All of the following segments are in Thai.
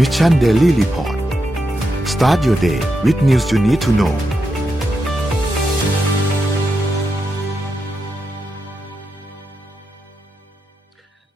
Mission Daily Report start your day with news you need to know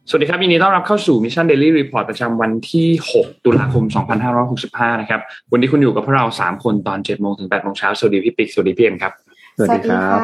สวัสดีครับยินดีต้อนรับเข้าสู่ Mission Daily Report ประจำวันที่ 6 ตุลาคม 2565 นะครับ วันนี้คุณอยู่กับพวกเรา 3 คนตอน 7 โมงถึง 8 โมงเช้า สวัสดีพี่ปิ๊ก สวัสดีพี่เอ็มครับ สวัสดีครับ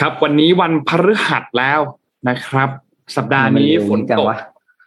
ครับ วันนี้วันพฤหัสแล้วนะครับ สัปดาห์นี้ฝนตก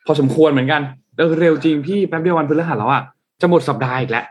พอสมควรเหมือนกัน เออเร็วจริงพี่แป๊บเดียววันพฤหัสแล้วอะจะหมดสัปดาห์อีกแล้ว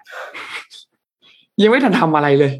ยังไม่ทันทำอะไรเลย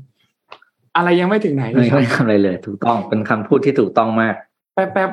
อะไรยังไม่ถึงไหนเลไม่ยครัไม่บทำอะไรเลย ถูกต้องเป็นคำพูดที่ถูกต้องมาก แป๊บแป๊บ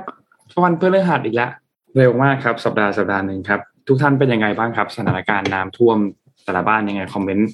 วันพฤหัสอีกแล้วเร็วมากครับ สัปดาห์สัปดาห์หนึ่งครับ ทุกท่านเป็นยังไงบ้างครับ สถานการณ์น้ำท่วมแต่ละบ้านยังไงคอมเมนต์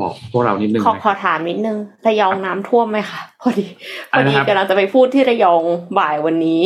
บอกพวกเรานิดนึงขอนะขอถามนิดนึงระยองน้ำท่วมไหมคะพอดีพอะอไรดีนะครับกำลังจะไปพูดที่ระยองบ่ายวันนี้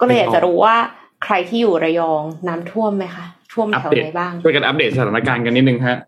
ก็เลยอยากจะรู้ว่าใครที่อยู่ระยองน้ำท่วมไหมคะ ท่วมอัปแถวเดไหตนบ้างช่วยกันอัปเดตสถานการณ์กันนิดนึงฮะ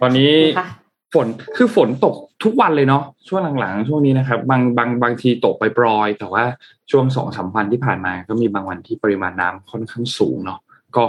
ตอนนี้ค่ะฝนคือฝนตกทุกวันเลยเนาะช่วงหลังๆ ช่วงนี้นะครับ บางบางบางทีตกไปปลอยๆแต่ว่าช่วงสองสามวันที่ผ่านมา ก็มีบางวันที่ปริมาณน้ำค่อนข้างสูงเนาะก็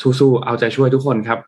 สู้ๆเอาใจช่วยทุกคนครับ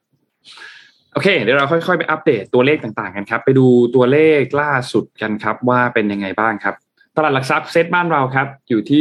โอเค เดี๋ยวเราค่อยๆ ไปอัปเดตตัวเลขต่างๆ กันครับ ไปดูตัวเลขล่าสุดกันครับ ว่าเป็นยังไงบ้างครับ ตลาดหลักทรัพย์เซตบ้านเราครับอยู่ที่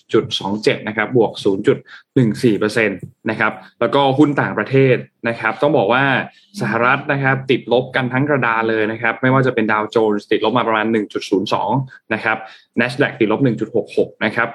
1,580.27 นะครับบวก 0.14%นะครับแล้วก็หุ้นต่างประเทศนะครับ ต้องบอกว่าสหรัฐนะครับติดลบกันทั้งกระดาเลยนะครับ ไม่ว่าจะเป็นดาวโจนส์ติดลบมาประมาณ 1.02 นะครับ NASDAQ ติดลบ 1.66 นะครับ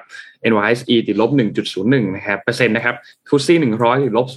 NYSE ติดลบ 1.01 นะครับเปอร์เซ็นต์นะครับฟุตซี่100 ติดลบ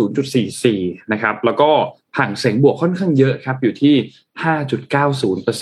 0.44 นะครับแล้วก็ห่างเสียงบวกค่อนข้างเยอะครับอยู่ที่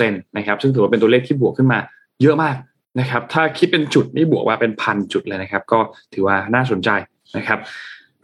5.90%นะครับซึ่งถือว่าเป็นตัวเลขที่บวกขึ้นมา เยอะมากนะครับ ถ้าคิดเป็นจุดนี่บวกว่าเป็นพันจุดเลยนะครับ ก็ถือว่าน่าสนใจนะครับ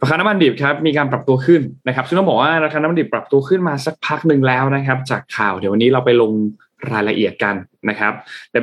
ราคาน้ำมันดิบครับมีการปรับตัวขึ้นนะครับซึ่งต้องบอกว่าราคาน้ำมันดิบปรับตัวขึ้นมาสักพักหนึ่งแล้วนะครับ จากข่าวเดี๋ยววันนี้เราไปลงรายละเอียดกันนะครับ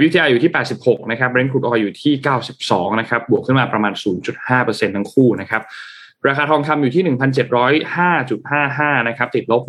WTI อยู่ที่ 86 นะครับ Brent crude oil อยู่ที่ 92 นะครับ บวกขึ้นมาประมาณ 0.5%ทั้งคู่นะครับ ราคาทองคำอยู่ที่ 1,705.55 นะครับ ติดลบ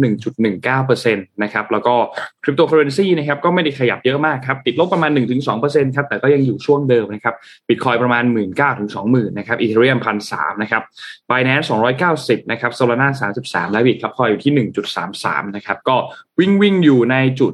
1.19%นะครับ แล้วก็คริปโตเคอเรนซีนะครับก็ไม่ได้ขยับเยอะมากครับ ติดลบประมาณ 1-2%ครับ แต่ก็ยังอยู่ช่วงเดิมนะครับบิตคอยประมาณ 1 9 0 0 0ถึง20,000 นะครับ Ethereum 1,300นะครับ Binance 290 นะครับ Solana 33 และ Bitkub Coin อยู่ที่ 1.33 นะครับ ก็วิ่งวิ่งอยู่ในจุด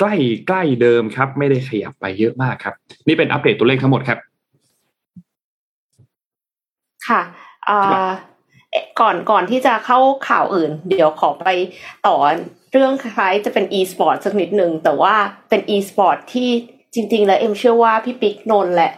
ใกล้ใกล้เดิมครับ ไม่ได้ขยับไปเยอะมากครับ นี่เป็นอัปเดตตัวเลขทั้งหมดครับ ค่ะอ่อเอ๊ะ ก่อนก่อนที่จะเข้าข่าวอื่น เดี๋ยวขอไปต่อเรื่องคล้ายๆจะเป็น e-sport สักนิดหนึ่งแต่ว่าเป็น e-sport ที่จริง ๆ แล้วเอ็มเชื่อว่าพี่ปิ๊กนนท์และ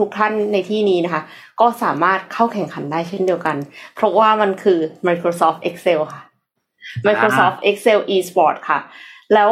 ทุกๆท่านในที่นี้นะคะ ก็สามารถเข้าแข่งขันได้เช่นเดียวกัน เพราะว่ามันคือ Microsoft Excel ค่ะ Microsoft Excel e-sport ค่ะ แล้ว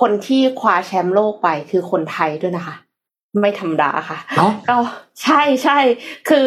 คนที่คว้าแชมป์โลกไปคือคนไทยด้วยนะคะ ไม่ธรรมดาค่ะเอ้าก็ใช่ใช่คือ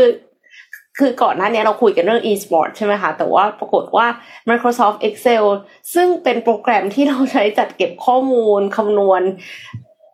คือก่อนหน้านี้เราคุยกันเรื่อง e-sport ใช่ไหมคะ แต่ว่าปรากฏว่า Microsoft Excel ซึ่งเป็นโปรแกรมที่เราใช้จัดเก็บข้อมูลคำนวณ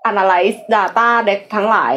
analyze data เด็กทั้งหลาย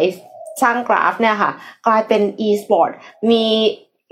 สร้างกราฟเนี่ยค่ะ กลายเป็น e-sport มี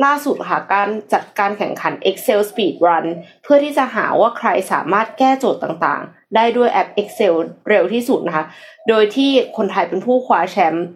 ล่าสุดค่ะการจัดการแข่งขัน Excel Speed Run เพื่อที่จะหาว่าใครสามารถแก้โจทย์ต่างๆ ได้ด้วยแอป Excel เร็วที่สุดนะคะ โดยที่คนไทยเป็นผู้คว้าแชมป์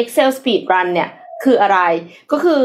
Excel Speed Run เนี่ย คืออะไร ก็คือ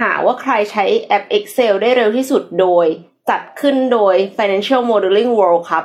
หาว่าใครใช้แอป Excel ได้เร็วที่สุดโดย จัดขึ้นโดย Financial Modeling World Cup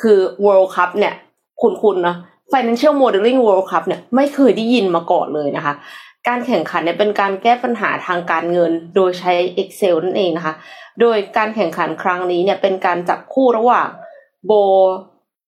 คือ World Cup เนี่ยคุณคุณเนาะ Financial Modeling World Cup เนี่ยไม่เคยได้ยินมาก่อนเลยนะคะ การแข่งขันเนี่ยเป็นการแก้ปัญหาทางการเงินโดยใช้ Excel นั่นเองนะคะ โดยการแข่งขันครั้งนี้เนี่ยเป็นการจับคู่ระหว่างโบ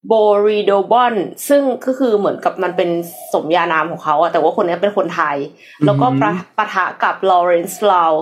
โบรีโดบอนซึ่งก็คือเหมือนกับมันเป็นสมญานามของเขาอะแต่ว่าคนนี้เป็นคนไทย แล้วก็ปะปะทะกับลอเรนซ์ลาว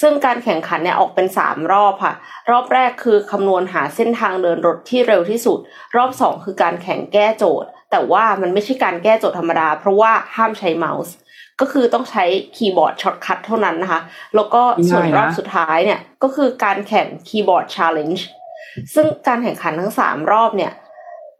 ซึ่งการแข่งขันเนี่ยออกเป็นสามรอบค่ะ รอบแรกคือคำนวณหาเส้นทางเดินรถที่เร็วที่สุด รอบสองคือการแข่งแก้โจทย์ แต่ว่ามันไม่ใช่การแก้โจทย์ธรรมดา เพราะว่าห้ามใช้เมาส์ก็คือต้องใช้คีย์บอร์ด shortcut เท่านั้นนะคะ แล้วก็ส่วนรอบสุดท้ายเนี่ยก็คือการแข่งคีย์บอร์ด challenge ซึ่งการแข่งขันทั้งสามรอบเนี่ย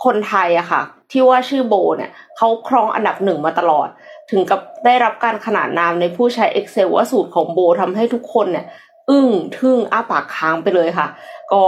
คนไทยอะค่ะ ที่ว่าชื่อโบเนี่ยเขาครองอันดับหนึ่งมาตลอด ถึงกับได้รับการขนานนามในผู้ใช้ Excel ว่าสูตรของโบทำให้ทุกคนเนี่ย อึ้งทึ่งอ้าปากค้างไปเลยค่ะ ก็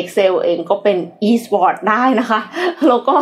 Excel เองก็เป็น e-sport ได้นะคะ แล้วก็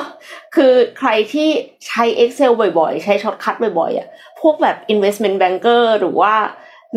คือใครที่ใช้ Excel บ่อยๆ ใช้ shortcut บ่อยๆอะพวกแบบ investment banker หรือว่า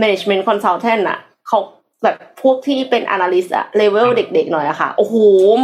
management consultant อะเขาแบบพวกที่เป็น analyst อะเลเวลเด็กๆหน่อยอะค่ะ โอ้โห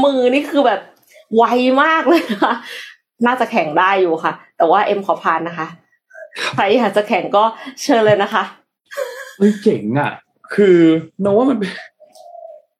มือนี่คือแบบ ไวมากเลยนะคะน่าจะแข่งได้อยู่ค่ะ แต่ว่าเอ็มขอผ่านนะคะ ใครอยากจะแข่งก็เชิญเลยนะคะเฮ้ยเจ๋งอะ คือ know ว่ามันเป็น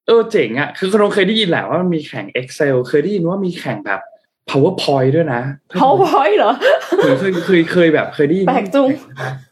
เออเจ๋งอะ คือเราเคยได้ยินแหละว่ามันมีแข่ง Excel เคยได้ยินว่ามีแข่งแบบ PowerPoint ด้วยนะ PowerPoint เหรอเคยเคยเคยเคยแบบเคยได้ยินแปลกจุง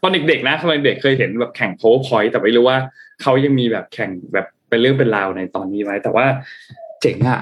ตอนเด็กๆนะตอนเด็กเคยเห็นแบบแข่ง PowerPoint แต่ไม่รู้ว่าเขายังมีแบบแข่งแบบเป็นเรื่องเป็นราวในตอนนี้ไหมแต่ว่าเจ๋งอะ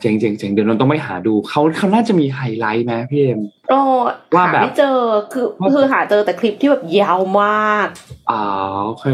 เจ๋งเจ๋งเจ๋งเดี๋ยวเราต้องไปหาดูเขาเขาน่าจะมีไฮไลท์ไหมพี่เอ็มโอ้ว่าหาแบบไม่เจอคือว่าคือหาเจอแต่คลิปที่แบบยาวมากอ่าโอเค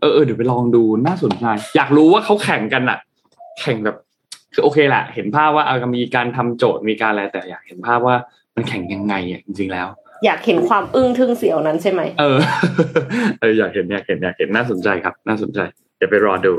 เออเออเดี๋ยวไปลองดูน่าสนใจอยากรู้ว่าเขาแข่งกันอะแข่งแบบคือโอเคแหละ เห็นภาพว่าเอามีการทำโจทย์มีการอะไรแต่อยากเห็นภาพว่ามันแข่งยังไงอะจริงๆแล้ว อยากเห็นความอึ้งทึ่งเสียวนั้นใช่ไหมเออเอออยากเห็นอยากเห็นอยากเห็นน่าสนใจครับ น่าสนใจ เดี๋ยวไปรอดู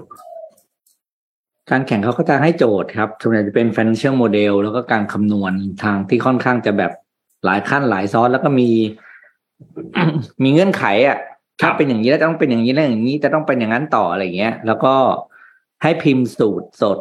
การแข่งเขาก็จะให้โจทย์ครับส่วนใหญ่จะเป็น financial model แล้วก็การคำนวณทางที่ค่อนข้างจะแบบหลายขั้นหลายซ้อนแล้วก็มี มีเงื่อนไขอะถ้าเป็นอย่างนี้แล้วจะต้องเป็นอย่างนี้แล้วอย่างนี้จะต้องเป็นอย่างนั้นต่ออะไรเงี้ย แล้วก็ให้พิมพ์สูตรสด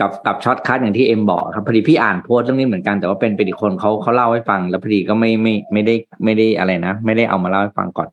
กับกับ shortcut อย่างที่เอ็มบอกครับพอดีพี่อ่านโพสต์เรื่องนี้เหมือนกันแต่ว่าเป็นเป็นอีกคนเขาเขาเล่าให้ฟัง แล้วพอดีก็ไม่ไม่ไม่ได้ไม่ได้อะไรนะไม่ได้เอามาเล่าให้ฟังก่อน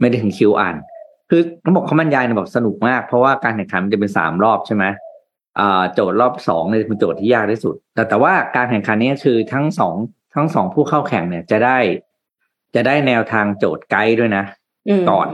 ไม่ได้ถึงคิวอ่าน คือเขาบอกเขาบรรยายนี่ยบอกสนุกมากเพราะว่าการแข่งขันมันจะเป็นสามรอบใช่ไหม โจทย์รอบสองเนี่ยเป็นโจทย์ที่ยากที่สุด แต่แต่ว่าการแข่งขันนี้คือทั้งสองทั้งสองผู้เข้าแข่งเนี่ยจะได้ จะได้แนวทางโจทย์ไกด์ด้วยนะมก่อน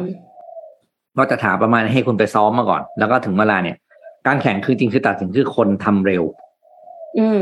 ก็จะถามประมาณให้คุณไปซ้อมมาก่อน แล้วก็ถึงเวลาเนี่ย การแข่งคือจริงคือตัดสินคือคนทำเร็ว อืม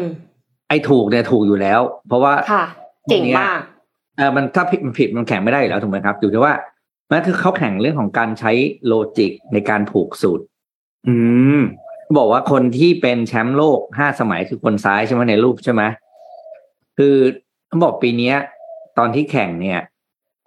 ไอ้ถูกเนี่ยถูกอยู่แล้ว เพราะว่าค่ะเก่งมากเออมันถ้าผิดมันผิดมันแข่งไม่ได้อยู่แล้วถูกไหมครับ อยู่ที่ว่ามันคือเขาแข่งเรื่องของการใช้โลจิกในการผูกสูตร อืม บอกว่าคนที่เป็นแชมป์โลกห้าสมัยคือคนซ้ายใช่ไหมในรูปใช่ไหมคือเขาบอกปีเนี้ย ตอนที่แข่งเนี่ย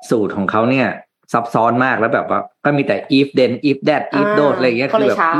สูตรของเขาเนี่ย ซับซ้อนมากแล้วแบบว่า ก็มีแต่ if then if that if อ่า those อะไรอย่างเงี้ยก็คืเลอยแบบช้า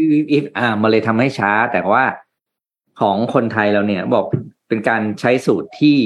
if if if อ่ามันเลยทำให้ช้า แต่ว่าของคนไทยเราเนี่ย บอกเป็นการใช้สูตรที่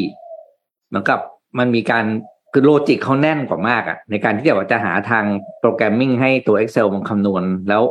เหมือนกับมันมีการคือโลจิกเขาแน่นกว่ามากอะในการที่จะว่าจะหาทางโปรแกรมมิ่งให้ตัว Excel มันคำนวณแล้ว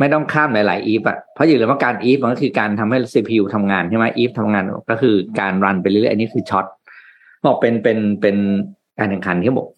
ไม่ต้องข้ามหลายๆ if อะเพราะอยู่เลยว่าการ if มันก็คือการทำให้ CPU ทำงานใช่ไหม if ทำงานก็คือการรันไปเรื่อยๆอันนี้คือช็อตบอกเป็นเป็นเป็นการแข่งขันที่บอก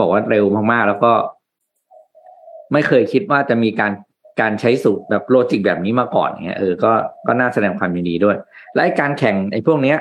บอกว่าเร็วมากๆแล้วก็ ไม่เคยคิดว่าจะมีการการใช้สูตรแบบโลจิกแบบนี้มาก่อนเงี้ยเออก็ก็น่าแสดงความยินดีด้วย และไอ้การแข่งไอ้พวกเนี้ย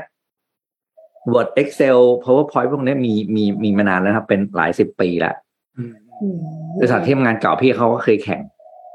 Word Excel PowerPoint พวกเนี้ยมีมีมีมานานแล้วครับ เป็นหลายสิบปีแล้วอืมอืมบริษัทที่ทำงานเก่าพี่เขาก็เคยแข่ง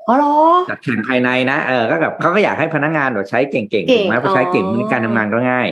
อ๋อเหรอจากแข่งภายในนะเออก็แบบเขาก็อยากให้พนักงานแบบใช้เก่งๆเก่งถูกไหมเพราะใช้เก่งอ๋อในการทำงานก็ง่าย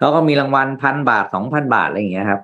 แล้วก็มีรางวัลพันบาทสองพันบาทอะไรอย่างเงี้ยครับ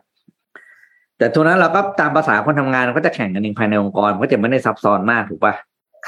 แต่ยุคนั้นเราก็ตามภาษาคนทำงานมันก็จะแข่งกันเองภายในองค์กรมันก็จะไม่ได้ซับซ้อนมากถูกปะ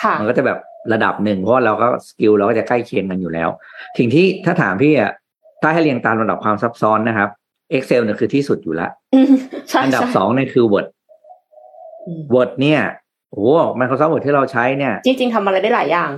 ค่ะมันก็จะแบบระดับหนึ่งเพราะว่าเราก็ skill เราก็จะใกล้เคียงกันอยู่แล้วสิ่งที่ถ้าถามพี่อะถ้าให้เรียงตามระดับความซับซ้อนนะครับ Excel เนี่ยคือที่สุดอยู่แล้วอืมใช่อันดับใช่สองเนี่ยคือ Word อืม Word เนี่ย โอ้โห Microsoft Word ที่เราใช้เนี่ย จริง ๆทำอะไรได้หลายอย่าง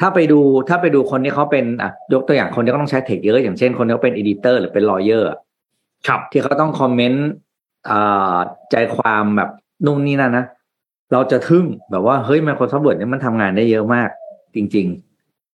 ถ้าไปดูถ้าไปดูคนที่เขาเป็นอะยกตัวอย่างคนที่เขาต้องใช้เทคเยอะ อย่างเช่นคนที่เขาเป็น editor หรือเป็น lawyer อะครับ ที่เขาต้องคอมเมนต์อ่าใจความแบบนู่นนี่นั่นนะเราจะทึ่งแบบว่าเฮ้ย Microsoft Word เนี่ยมันทำงานได้เยอะมาก จริง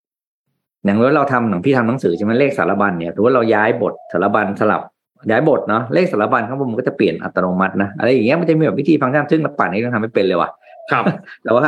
ๆ อย่างว่าเราทำหนังพี่ทำหนังสือใช่ไหมเลขสารบัญเนี่ยหรือว่าเราย้ายบทสารบัญสลับย้ายบทเนาะเลขสารบัญข้างบนมันก็จะเปลี่ยนอัตโนมัตินะอะไรอย่างเงี้ยมันจะมีแบบวิธีฟังก์ชันซึ่งเราปั่นนี้เราทำไม่เป็นเลยว่ะ ครับ แต่ว่า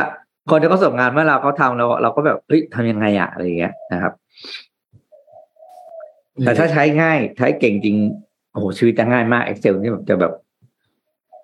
คนที่เขาส่งงานเมื่อเราเขาทำเราเราก็แบบเฮ้ยทำยังไงอะอะไรอย่างเงี้ยนะครับแต่ถ้าใช้ง่ายใช้เก่งจริงโอ้โหชีวิตจะง่ายมาก Excel นี่แบบจะแบบ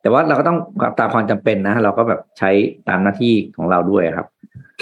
แต่ว่าเราก็ต้องตามความจำเป็นนะ เราก็แบบใช้ตามหน้าที่ของเราด้วยครับ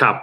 ครับ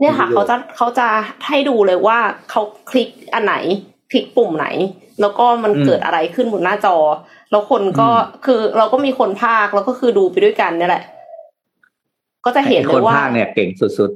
เนี่ยค่ะดูเขาจะเขาจะให้ดูเลยว่าเขาคลิกอันไหน คลิกปุ่มไหน แล้วก็มันอืมเกิดอะไรขึ้นบนหน้าจอ แล้วคนก็อืมคือเราก็มีคนภาคแล้วก็คือดูไปด้วยกันเนี่ยแหละ ก็จะเห็นไอ้เลคนยว่าภาคเนี่ยเก่งสุด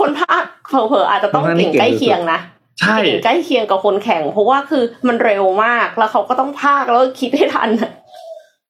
คนภาคเผลอๆอาจจะต้องคนภาคนี่เก่งใกล้เก่งสุดเคียงนะใช่เก่งใกล้เคียงกับคนแข่ง เพราะว่าคือมันเร็วมากแล้วเขาก็ต้องภาคแล้วก็คิดให้ทันอะ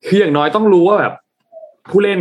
คืออย่างน้อยต้องรู้ว่าแบบ ผู้เล่น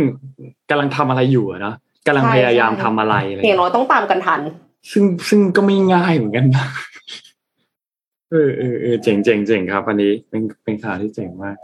กำลังทำอะไรอยู่อะเนาะกำลังพยายามทำอะไรอะไรอย่างน้อยต้องตามกันทัน ซึ่งซึ่งก็ไม่ง่ายเหมือนกันนะเออเออเออเจ๋งเจ๋งเจ๋งครับ อันนี้เป็นเป็นข่าวที่เจ๋งมาก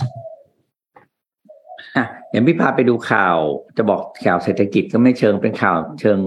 อะอย่างพี่พาไปดูข่าวจะบอกข่าวเศรษฐกิจก็ไม่เชิงเป็นข่าวเชิง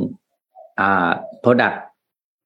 อ่าโปรดัก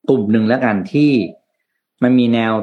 กลุ่มหนึ่งแล้วกันที่มันมีแนว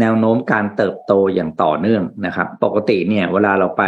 แนวโน้มการเติบโตอย่างต่อเนื่องนะครับ ปกติเนี่ย เวลาเราไป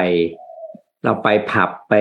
เราไปผับไป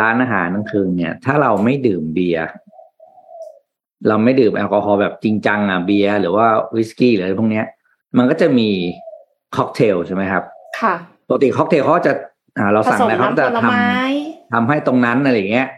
ร้านอาหารกลางคืนเนี่ย ถ้าเราไม่ดื่มเบียร์เราไม่ดื่มแอลกอฮอล์แบบจริงจังอะเบียร์หรือว่าวิสกี้หรืออะไรพวกเนี้ย มันก็จะมีค็อกเทลใช่ไหมครับ ค่ะปกติค็อกเทลเขาจะ อ่าเราผสั่งสมแล้วเขาน้ำผจะลทำไม้ทำให้ตรงนั้นอะไรอย่างเงี้ย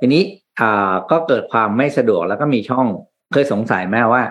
ทีนี้อ่าก็เกิดความไม่สะดวกแล้วก็มีช่องเคยสงสัยไหมว่า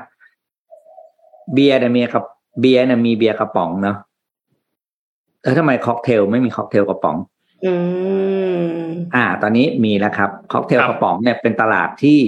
เบียร์เนี่ยมีกับเบียร์เนี่ยมีเบียร์กระป๋องเนาะแล้วทำไมค็อกเทลไม่มีค็อกเทลกระป๋อง อืมอ่า ตอนนี้มีแล้วครับค็อกเทลครับกระป๋องเนี่ยเป็นตลาดที่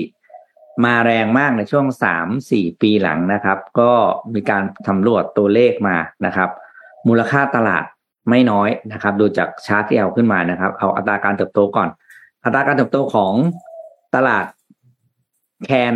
มาแรงมากในช่วงสามสี่ปีหลังนะครับ ก็มีการสำรวจตัวเลขมานะครับ มูลค่าตลาด ไม่น้อยนะครับ ดูจากชาร์ตที่เอาขึ้นมานะครับ เอาอัตราการเติบโตก่อน อัตราการเติบโตของตลาด can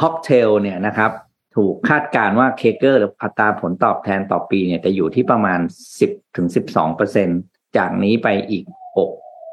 cocktail เนี่ยนะครับ ถูกคาดการว่า CAGR หรืออัตราผลตอบแทนต่อปีเนี่ยจะอยู่ที่ประมาณสิบถึงสิบสองเปอร์เซ็นจากนี้ไปอีกหก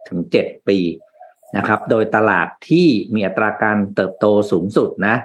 ถึงเจ็ดปีนะครับ โดยตลาดที่มีอัตราการเติบโตสูงสุดนะ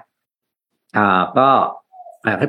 อ่าก็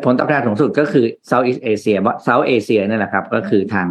ผลตอบแทนสูงสุดก็คือ Southeast Asia South Asia นั่นแหละครับ ก็คือทาง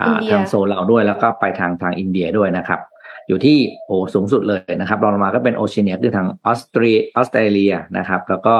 อ่าอินเดียทางโซนเราด้วยแล้วก็ไปทางทางอินเดียด้วยนะครับ อยู่ที่โอ้สูงสุดเลยนะครับรองลงมาก็เป็นโอเชียเนียคือทางออสเตรียออสเตรเลียนะครับ แล้วก็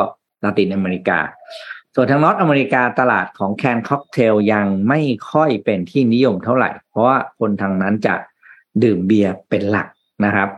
ลาตินอเมริกา ส่วนทาง North America ตลาดของ can cocktail ยังไม่ค่อยเป็นที่นิยมเท่าไหร่ เพราะว่าคนทางนั้นจะดื่มเบียร์เป็นหลักนะครับ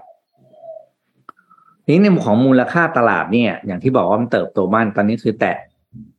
นี้ในมุมของมูลค่าตลาดเนี่ย อย่างที่บอกว่ามันเติบโตมากตอนนี้คือแตะ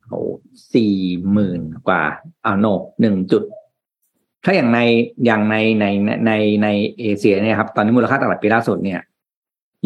โอ้สี่หมื่นกว่าอ่าโนหนึ่งจุด ถ้าอย่างในอย่างในในในในเอเชียเนี่ยครับ ตอนนี้มูลค่าตลาดปีล่าสุดเนี่ย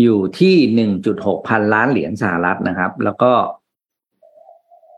อยู่ที่หนึ่งจุดหกพันล้านเหรียญสหรัฐนะครับ แล้วก็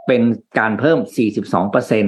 เป็นการเพิ่ม 42เปอร์เซ็นต์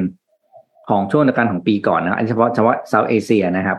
ของช่วงเดียวกันของปีก่อนนะอันนี้เฉพาะเฉพาะ South Asia นะครับ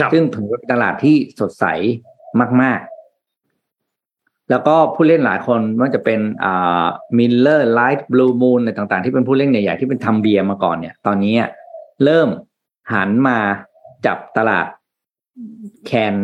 ครับซึ่งถือว่าเป็นตลาดที่สดใสมากๆ แล้วก็ผู้เล่นหลายคนไม่ว่าจะเป็นอ่า Miller Lite Blue Moon อะไรต่างๆ ที่เป็นผู้เล่นใหญ่ๆที่เป็นทำเบียร์มาก่อนเนี่ย ตอนนี้เริ่มหันมาจับตลาดแคน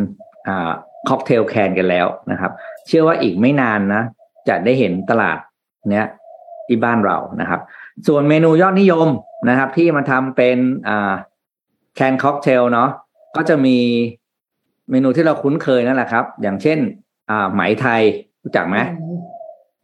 อ่าค็อกเทลแคนกันแล้วนะครับ เชื่อว่าอีกไม่นานนะ จะได้เห็นตลาดเนี้ยที่บ้านเรานะครับ ส่วนเมนูยอดนิยมนะครับ ที่มาทำเป็นอ่าแคนค็อกเทลเนาะก็จะมีเมนูที่เราคุ้นเคยนั่นแหละครับ อย่างเช่น อ่าไหมไทยรู้จักไหม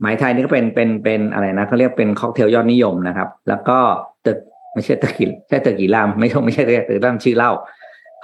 ไหมไทยนี่ก็เป็นเป็นเป็นอะไรนะเขาเรียกเป็นค็อกเทลยอดนิยมนะครับ แล้วก็เตอไม่ใช่ตะกิใช่ตะกิลามไม่ใช่ไม่ใช่ตะกิลามชื่อเหล้า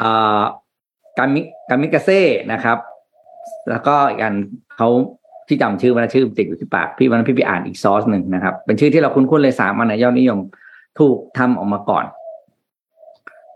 อ่ากามิกามิกาเซ่นะครับ แล้วก็อีกอันเขาที่จำชื่อมันชื่อติดอยู่ที่ปากพี่วันนั้นพี่ไปอ่านอีกซอสหนึ่งนะครับ เป็นชื่อที่เราคุ้นๆเลยสามอันนะยอดนิยมถูกทำออกมาก่อน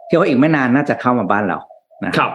เชื่อว่าอีกไม่นานน่าจะเข้ามาบ้านเรานะครับ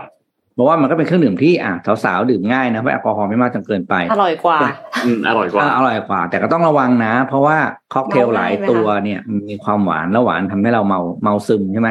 เพราะว่ามันก็เป็นเครื่องดื่มที่อะสาวๆดื่มง่ายนะเพราะแอลกอฮอล์ไม่มากจนเกินไป อร่อยกว่า อืมอร่อยกว่าอ่าอร่อยกว่า แต่ก็ต้องระวังนะ เพราะว่าค็อกเทลเมาหง่าลายยไหมตัวคะเนี่ยมันมีความหวานแล้วหวานทำให้เราเมาเมาซึมใช่ไหม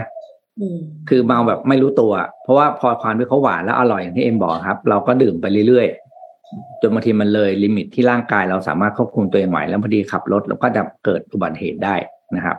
อืมคือเมาแบบไม่รู้ตัว เพราะว่าพอความที่เขาหวานแล้วอร่อยอย่างที่เอ็มบอกครับ เราก็ดื่มไปเรื่อยๆจนบางทีมันเลย limit ที่ร่างกายเราสามารถควบคุมตัวเองไหวแล้วพอดีขับรถแล้วก็จะเกิดอุบัติเหตุได้นะครับ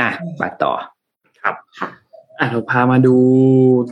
อะไปต่อครับค่ะ อะเราพามาดู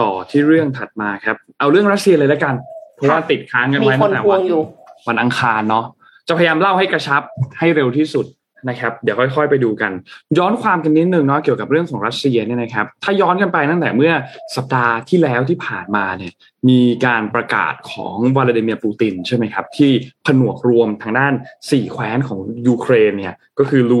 ต่อที่เรื่องถัดมาครับ เอาเรื่องรัสเซียเลยแล้วกัน เพราะว่าติดค้างกันมีไว้คตั้นงแต่ทววังนอยู่วันอังคารเนาะจะพยายามเล่าให้กระชับให้เร็วที่สุดนะครับ เดี๋ยวค่อย ๆ ไปดูกัน ย้อนความกันนิดนึงเนาะเกี่ยวกับเรื่องของรัสเซียเนี่ยนะครับ ถ้าย้อนกันไปตั้งแต่เมื่อสัปดาห์ที่แล้วที่ผ่านมาเนี่ย มีการประกาศของวลาดิเมียร์ปูตินใช่ไหมครับ ที่ผนวกรวมทางด้าน4แคว้นของยูเครนเนี่ย ก็คือลู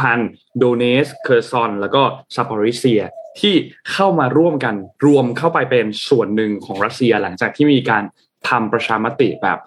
ฮัน โดเนตสก์ เคอร์ซอน แล้วก็ซาปอริเซีย ที่เข้ามาร่วมกันรวมเข้าไปเป็นส่วนหนึ่งของรัสเซียหลังจากที่มีการทำประชามติแบบ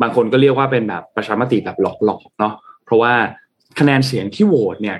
บางคนก็เรียกว่าเป็นแบบประชามติแบบหลอกๆเนาะเพราะว่าคะแนนเสียงที่โหวตเนี่ย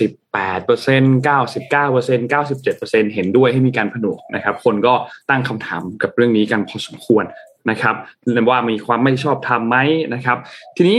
98เปอร์เซ็นต์99เปอร์เซ็นต์97เปอร์เซ็นต์เห็นด้วยให้มีการผนวกนะครับ คนก็ตั้งคำถามกับเรื่องนี้กันพอสมควรนะครับว่ามีความไม่ชอบธรรมไหมนะครับ ทีนี้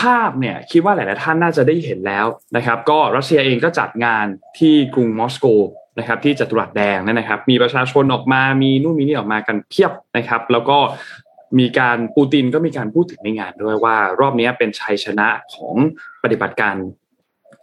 ภาพเนี่ยคิดว่าหลาย ๆ ท่านน่าจะได้เห็นแล้วนะครับ ก็รัสเซียเองก็จัดงานที่กรุงมอสโกนะครับที่จัตุรัสแดงนั่นนะครับ มีประชาชนออกมามีนู่นมีนี่ออกมากันเพียบนะครับ แล้วก็มีการปูตินก็มีการพูดถึงในงานด้วยว่า รอบนี้เป็นชัยชนะของปฏิบัติการ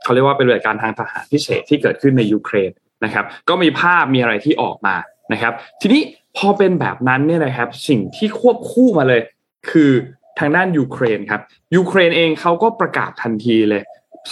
เขาเรียกว่าเป็นปฏิบัติการทางทหารพิเศษที่เกิดขึ้นในยูเครนนะครับ ก็มีภาพมีอะไรที่ออกมานะครับ ทีนี้พอเป็นแบบนั้นเนี่ยนะครับ สิ่งที่ควบคู่มาเลย คือ ทางด้านยูเครนครับยูเครนเองเขาก็ประกาศทันทีเลย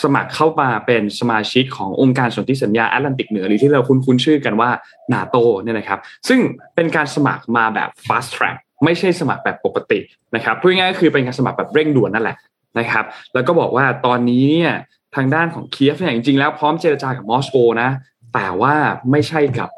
สมัครเข้ามาเป็นสมาชิกขององค์การสนธิสัญญาแอตแลนติกเหนือหรือที่เราคุ้นๆชื่อกันว่านาโตเนี่ยนะครับ ซึ่งเป็นการสมัครมาแบบ fast track ไม่ใช่สมัครแบบปกตินะครับพูดง่ายๆคือเป็นการสมัครแบบเร่งด่วนนั่นแหละนะครับ แล้วก็บอกว่าตอนนี้เนี่ยทางด้านของเคียฟเนี่ยจริงๆแล้วพร้อมเจรจากับมอสโกนะ แต่ว่าไม่ใช่กับ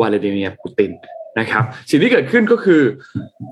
วลาดิเมียร์ปูตินนะครับ สิ่งที่เกิดขึ้นก็คือ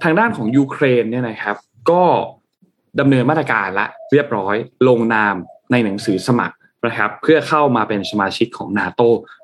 ทางด้านของยูเครนเนี่ยนะครับ ก็ดำเนินมาตรการละเรียบร้อยลงนามในหนังสือสมัครนะครับเพื่อเข้ามาเป็นสมาชิกของนาโต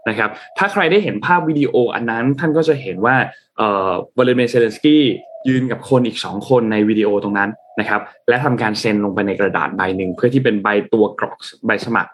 นะครับถ้าใครได้เห็นภาพวิดีโออันนั้นท่านก็จะเห็นว่าเอ่อวลาดิเมียร์เซเลนสกี้ยืนกับคนอีกสองคนในวิดีโอตรงนั้นนะครับและทำการเซ็นลงไปในกระดาษใบหนึ่งเพื่อที่เป็นใบตัวกรอกใบสมัคร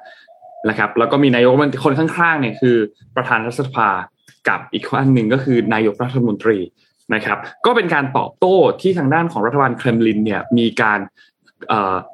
นะครับแล้วก็มีนายกมันคนข้างๆเนี่ยคือประธานรัฐสภากับอีกคนหนึ่งก็คือนายกรัฐมนตรี นะครับก็เป็นการตอบโต้ที่ทางด้านของรัฐบาลเครมลินเนี่ยมีการ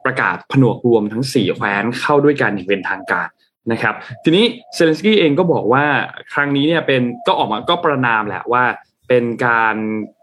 ประกาศผนวกรวมทั้ง 4 แคว้นเข้าด้วยกันอย่างเป็นทางการนะครับทีนี้เซเลนสกี้เองก็บอกว่าครั้งนี้เนี่ยเป็นก็ออกมาก็ประนามแหละว่าเป็นการ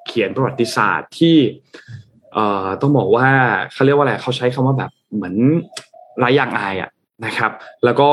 เขียนประวัติศาสตร์ที่เอ่อต้องบอกว่าเขาเรียกว่าอะไรเขาใช้คำว่าแบบเหมือนไร้อย่างอายอะนะครับ แล้วก็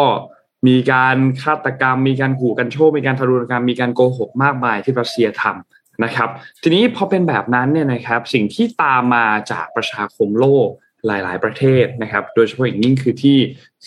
มีการฆาตกรรม มีการขู่กันโชคมีการทารุณกรรมมีการโกหกมากมายที่รัสเซียทำ นะครับ ทีนี้พอเป็นแบบนั้นเนี่ยนะครับสิ่งที่ตามมาจากประชาคมโลกหลาย ๆ ประเทศนะครับ โดยเฉพาะอย่างยิ่งคือที่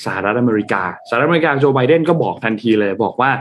สหรัฐอเมริกา สหรัฐอเมริกาโจไบเดนก็บอกทันทีเลย บอกว่า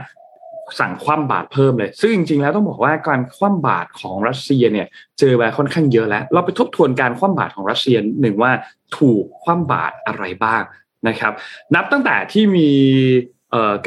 สั่งคว่ำบาตรเพิ่มเลย ซึ่งจริง ๆ แล้วต้องบอกว่าการคว่ำบาตรของรัสเซียเนี่ยเจอมาค่อนข้างเยอะแล้ว เราไปทบทวนการคว่ำบาตรของรัสเซียหนึ่งว่าถูกคว่ำบาตรอะไรบ้างนะครับ นับตั้งแต่ที่มี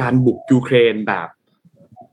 การบุกยูเครนแบบ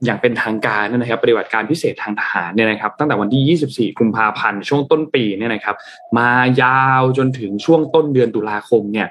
อย่างเป็นทางการนะครับ ปฏิบัติการพิเศษทางทหารเนี่ยนะครับ ตั้งแต่วันที่ 24 กุมภาพันธ์ช่วงต้นปีเนี่ยนะครับ มายาวจนถึงช่วงต้นเดือนตุลาคมเนี่ย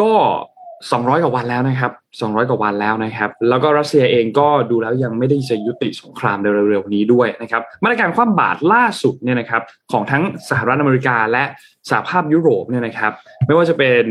ก็200กว่าวันแล้วนะครับ 200กว่าวันแล้วนะครับ แล้วก็รัสเซียเองก็ดูแล้วยังไม่ได้จะยุติสงครามเร็วๆนี้ด้วยนะครับ มาตรการคว่ำบาตรล่าสุดเนี่ยนะครับของทั้งสหรัฐอเมริกาและสหภาพยุโรปเนี่ยนะครับ ไม่ว่าจะเป็น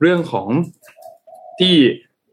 เรื่องของที่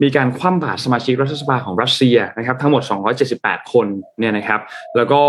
มีการคว่ำบาตรสมาชิกรัฐสภาของรัสเซียนะครับทั้งหมด 278 คนเนี่ยนะครับ แล้วก็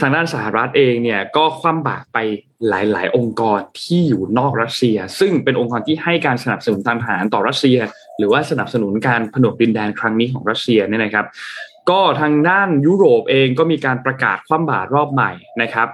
ทางด้านสหรัฐเองเนี่ยก็คว่ำบาตรไปหลาย ๆ องค์กรที่อยู่นอกรัสเซีย ซึ่งเป็นองค์กรที่ให้การสนับสนุนทางทหารต่อรัสเซีย หรือว่าสนับสนุนการผนวกดินแดนครั้งนี้ของรัสเซียเนี่ยนะครับ ก็ทางด้านยุโรปเองก็มีการประกาศคว่ำบาตรรอบใหม่นะครับ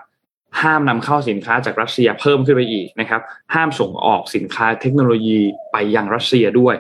ห้ามนำเข้าสินค้าจากรัสเซียเพิ่มขึ้นไปอีกนะครับ ห้ามส่งออกสินค้าเทคโนโลยีไปยังรัสเซียด้วย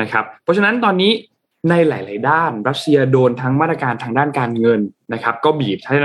นะครับเพราะฉะนั้นตอนนี้ในหลาย ๆ ด้านรัสเซียโดนทั้งมาตรการทางด้านการเงินนะครับก็บีบให้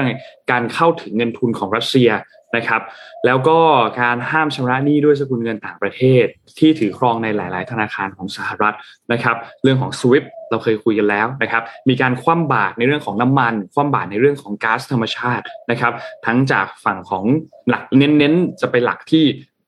การเข้าถึงเงินทุนของรัสเซียนะครับแล้วก็การห้ามชำระหนี้ด้วยสกุลเงินต่างประเทศ ที่ถือครองในหลาย ๆ ธนาคารของสหรัฐนะครับเรื่องของ SWIFT เราเคยคุยกันแล้วนะครับมีการคว่ำบาตรในเรื่องของน้ำมัน คว่ำบาตรในเรื่องของก๊าซธรรมชาตินะครับทั้งจากฝั่งของหลักเน้น ๆ จะไปหลักที่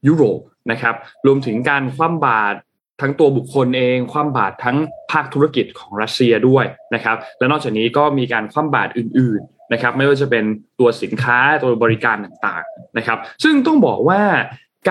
ยุโรปนะครับรวมถึงการคว่ำบาตร ทั้งตัวบุคคลเอง คว่ำบาตรทั้งภาคธุรกิจของรัสเซียด้วยนะครับ และนอกจากนี้ก็มีการคว่ำบาตรอื่น ๆนะครับ ไม่ว่าจะเป็นตัวสินค้าตัวบริการต่างๆนะครับ ซึ่งต้องบอกว่า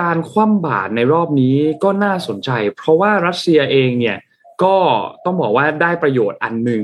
การคว่ำบาตรในรอบนี้ก็น่าสนใจ เพราะว่ารัสเซียเองเนี่ยก็ต้องบอกว่าได้ประโยชน์อันหนึ่ง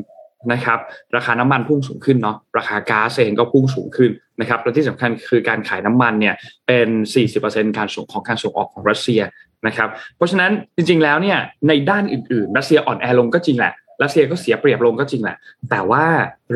นะครับ ราคาน้ำมันพุ่งสูงขึ้นเนาะราคาก๊าซเองก็พุ่งสูงขึ้นนะครับและที่สำคัญคือการขายน้ำมันเนี่ยเป็น 40%การส่งของการส่งออกของรัสเซีย นะครับเพราะฉะนั้นจริง ๆ แล้วเนี่ยในด้านอื่นๆ รัสเซียอ่อนแอลงก็จริงแหละรัสเซียก็เสียเปรียบลงก็จริงแหละ แต่ว่า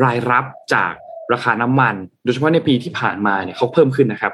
รายรับจากราคาน้ำมัน โดยเฉพาะในปีที่ผ่านมาเนี่ยเขาเพิ่มขึ้นนะครับ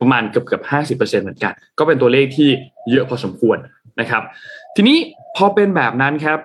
ประมาณเกือบเกือบห้าสิบเปอร์เซ็นเหมือนกัน ก็เป็นตัวเลขที่เยอะพอสมควรนะครับ ทีนี้พอเป็นแบบนั้นครับ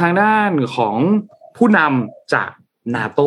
ทางด้านของผู้นำจาก นาโต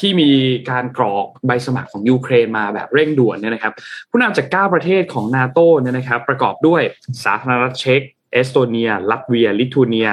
ที่มีการกรอกใบสมัครของยูเครนมาแบบเร่งด่วนเนี่ยนะครับ ผู้นำจาก 9 ประเทศของนาโตเนี่ยนะครับ ประกอบด้วยสาธารณรัฐเช็กเอสโตเนีย ลัตเวีย ลิทัวเนีย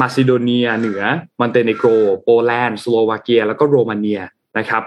มาซิโดเนีย เหนือมอนเตเนโกร โปแลนด์ สโลวาเกีย แล้วก็โรมาเนียนะครับ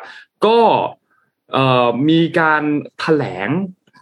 ก็มีการถแถลง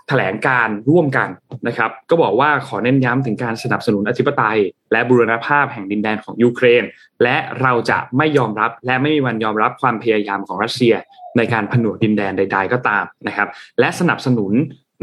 แถลงการร่วมกันนะครับ ก็บอกว่าขอเน้นย้ำถึงการสนับสนุนอธิปไตย และบูรณภาพแห่งดินแดนของยูเครน และเราจะไม่ยอมรับและไม่มีวันยอมรับความพยายามของรัสเซีย ในการผนวกดินแดนใด ๆ ก็ตามนะครับ และสนับสนุน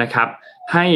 นะครับให้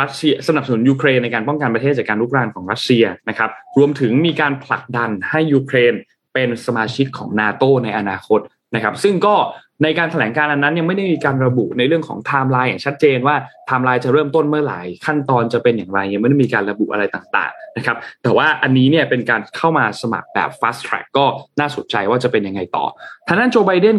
รัสเซียสนับสนุนยูเครนในการป้องกันประเทศจากการลุกรานของรัสเซียนะครับ รวมถึงมีการผลักดันให้ยูเครนเป็นสมาชิกของนาโตในอนาคตนะครับ ซึ่งก็ ในการแถลงการอันนั้นยังไม่ได้มีการระบุในเรื่องของไทม์ไลน์อย่างชัดเจนว่าไทม์ไลน์จะเริ่มต้นเมื่อไหร่ขั้นตอนจะเป็นอย่างไร ยังไม่ได้มีการระบุอะไรต่างๆนะครับแต่ว่าอันนี้เนี่ยเป็นการเข้ามาสมัครแบบ fast track ก็น่าสนใจว่าจะเป็นยังไงต่อทางด้านโจไบเดน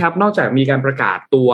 ครับนอกจากมีการประกาศตัว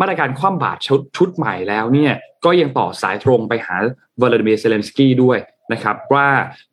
มาตรการคว่ำบาตรชุดชุดใหม่แล้วเนี่ยก็ยังต่อสายตรงไปหาวลาดิเมียร์เซเลนสกี้ด้วยนะครับว่า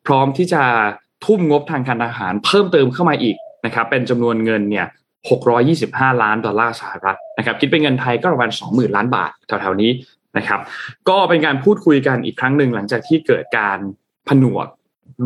พร้อมที่จะทุ่มงบทางการทหารเพิ่มเติมเข้ามาอีกนะครับเป็นจำนวนเงินเนี่ย 625 ล้านดอลลาร์สหรัฐนะครับคิดเป็นเงินไทยก็ประมาณ 20,000 ล้านบาทแถวๆนี้นะครับก็เป็นการพูดคุยกันอีกครั้งหนึ่งหลังจากที่เกิดการผนวก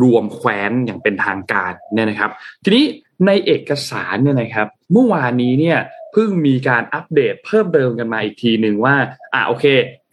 รวมแคว้นอย่างเป็นทางการเนี่ยนะครับ ทีนี้ในเอกสารเนี่ยนะครับ เมื่อวานนี้เนี่ยเพิ่งมีการอัปเดตเพิ่มเติมกันมาอีกทีหนึ่งว่าอ่าโอเค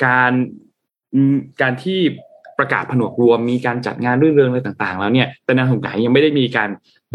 การการที่ประกาศผนวกรวมมีการจัดงานเรื่องเรื่องอะไรต่าง ๆ แล้วเนี่ยแต่นางสงการยังไม่ได้มีการ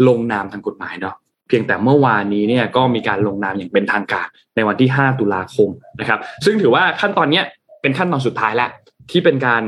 ลงนามทางกฎหมายเนาะ เพียงแต่เมื่อวานนี้เนี่ยก็มีการลงนามอย่างเป็นทางการในวันที่ 5 ตุลาคมนะครับ ซึ่งถือว่าขั้นตอนนี้เป็นขั้นตอนสุดท้ายแล้วที่เป็นการ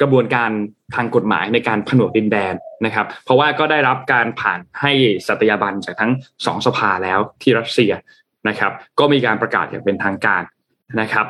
กระบวนการทางกฎหมายในการผนวกดินแดนนะครับ เพราะว่าก็ได้รับการผ่านให้สัตยาบันจากทั้งสองสภาแล้วที่รัสเซียนะครับ ก็มีการประกาศอย่างเป็นทางการนะครับ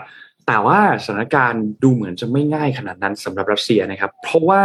แต่ว่าสถานการณ์ดูเหมือนจะไม่ง่ายขนาดนั้นสำหรับรัสเซียนะครับ เพราะว่า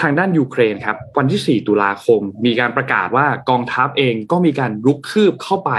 ทางด้านยูเครนครับวันที่ 4 ตุลาคม มีการประกาศว่ากองทัพเองก็มีการลุกคืบเข้าไป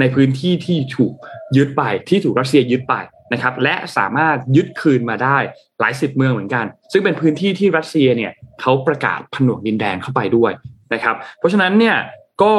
ในพื้นที่ที่ถูกยึดไปที่ถูกรัสเซียยึดไปนะครับและสามารถยึดคืนมาได้หลายสิบเมืองเหมือนกัน ซึ่งเป็นพื้นที่ที่รัสเซียเนี่ยเขาประกาศผนวกดินแดนเข้าไปด้วยนะครับเพราะฉะนั้นเนี่ยก็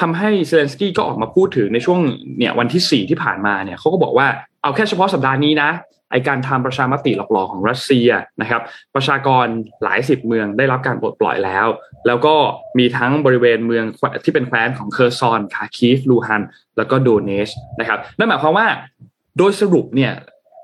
ทำให้เซเลนสกี้ก็ออกมาพูดถึงในช่วงเนี่ยวันที่ 4 ที่ผ่านมาเนี่ยเขาก็บอกว่าเอาแค่เฉพาะสัปดาห์นี้นะ ไอการทำประชามติหลอกๆของรัสเซียนะครับ ประชากรหลายสิบเมืองได้รับการปลดปล่อยแล้ว แล้วก็มีทั้งบริเวณเมืองที่เป็นแคว้นของเคอร์ซอนคาคีฟลูฮัน แล้วก็โดเนตสก์นะครับนั่นหมายความว่าโดยสรุปเนี่ย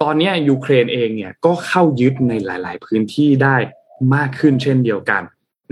ตอนนี้ยูเครนเองเนี่ยก็เข้ายึดในหลาย ๆ พื้นที่ได้มากขึ้นเช่นเดียวกัน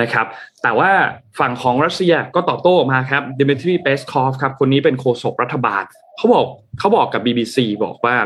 นะครับ แต่ว่าฝั่งของรัสเซียก็ตอบโต้มาครับดิมิทรีเปสคอฟครับคนนี้เป็นโฆษกรัฐบาล เขาบอกเขาบอกกับ BBC บอกว่า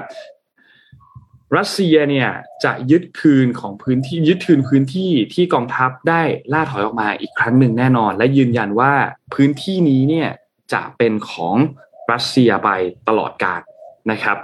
รัสเซียเนี่ยจะยึดคืนของพื้นที่ยึดคืนพื้นที่ที่กองทัพได้ล่าถอยออกมาอีกครั้งหนึ่งแน่นอน และยืนยันว่าพื้นที่นี้เนี่ยจะเป็นของรัสเซียไปตลอดกาลนะครับ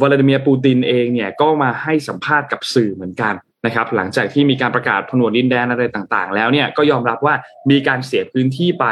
วลาดิเมียร์ปูตินเองเนี่ยก็มาให้สัมภาษณ์กับสื่อเหมือนกันนะครับ หลังจากที่มีการประกาศผนวดดินแดนอะไรต่างๆ แล้วเนี่ยก็ยอมรับว่ามีการเสียพื้นที่ไป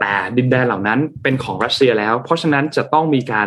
แต่ดินแดนเหล่านั้นเป็นของรัสเซียแล้ว เพราะฉะนั้นจะต้องมีการ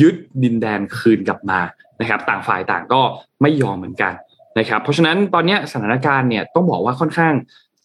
ยึดดินแดนคืนกลับมา นะครับต่างฝ่ายต่างก็ไม่ยอมเหมือนกันนะครับเพราะฉะนั้นตอนนี้สถานการณ์เนี่ยต้องบอกว่าค่อนข้าง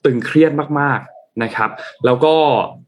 ตึงเครียดมากๆนะครับแล้วก็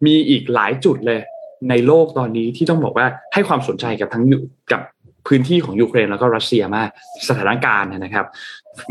มีอีกหลายจุดเลยในโลกตอนนี้ที่ต้องบอกว่าให้ความสนใจกับทั้งกับพื้นที่ของยูเครนแล้วก็รัสเซียมากสถานการณ์นะครับ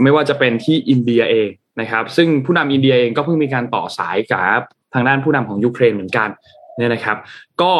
ไม่ว่าจะเป็นที่อินเดียเองนะครับ ซึ่งผู้นำอินเดียเองก็เพิ่งมีการต่อสายกับทางด้านผู้นำของยูเครนเหมือนกันเนี่ยนะครับ ก็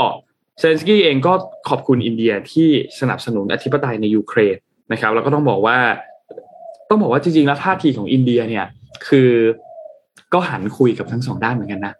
เซเลนสกี้เองก็ขอบคุณอินเดียที่สนับสนุนอธิปไตยในยูเครนนะครับแล้วก็ต้องบอกว่า ต้องบอกว่าจริงๆแล้วท่าทีของอินเดียเนี่ย คือก็หันคุยกับทั้งสองด้านเหมือนกันนะ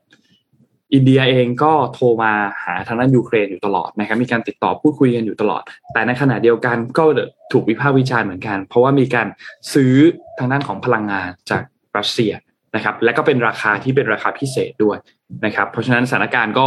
อินเดียเองก็โทรมาหาทางด้านยูเครนอยู่ตลอดนะครับมีการติดต่อพูดคุยกันอยู่ตลอด แต่ในขณะเดียวกันก็ถูกวิพากษ์วิจารณ์เหมือนกัน เพราะว่ามีการซื้อทางด้านของพลังงานจากรัสเซียนะครับ และก็เป็นราคาที่เป็นราคาพิเศษด้วยนะครับ เพราะฉะนั้นสถานการณ์ก็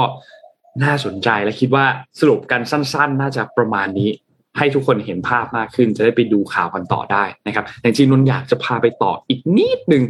น่าสนใจและคิดว่าสรุปกันสั้น ๆ น่าจะประมาณนี้ ให้ทุกคนเห็นภาพมากขึ้น จะได้ไปดูข่าวกันต่อได้นะครับแต่จริงนนอยากจะพาไปต่ออีกนิดนึง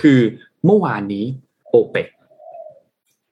คือเมื่อวานนี้ OPEC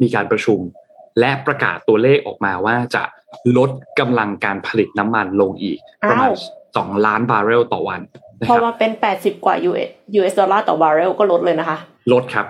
มีการประชุม และประกาศตัวเลขออกมาว่าจะลดกำลังการผลิตน้ำมันลงอีก ประมาณสองล้านบาร์เรลต่อวันพอมาเป็นแปดสิบกว่า US ดอลลาร์ต่อบาร์เรลก็ลดเลยนะคะ ลดครับ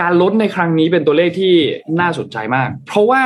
การลดในครั้งนี้เป็นตัวเลขที่น่าสนใจมาก เพราะว่า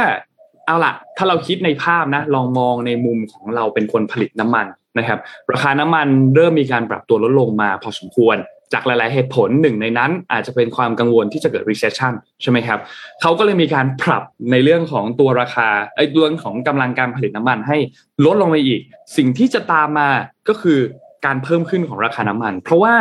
เอาละถ้าเราคิดในภาพนะ ลองมองในมุมของเราเป็นคนผลิตน้ำมันนะครับ ราคาน้ำมันเริ่มมีการปรับตัวลดลงมาพอสมควร จากหลาย ๆ เหตุผลหนึ่งในนั้น อาจจะเป็นความกังวลที่จะเกิด recession ใช่ไหมครับเขาก็เลยมีการปรับในเรื่องของตัวราคาไอ้เรื่องของกำลังการผลิตน้ำมันให้ลดลงไปอีก สิ่งที่จะตามมาก็คือการเพิ่มขึ้นของราคาน้ำมัน เพราะว่า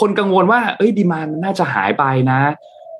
คนกังวลว่าเอ้ยดีมามันน่าจะหายไปนะ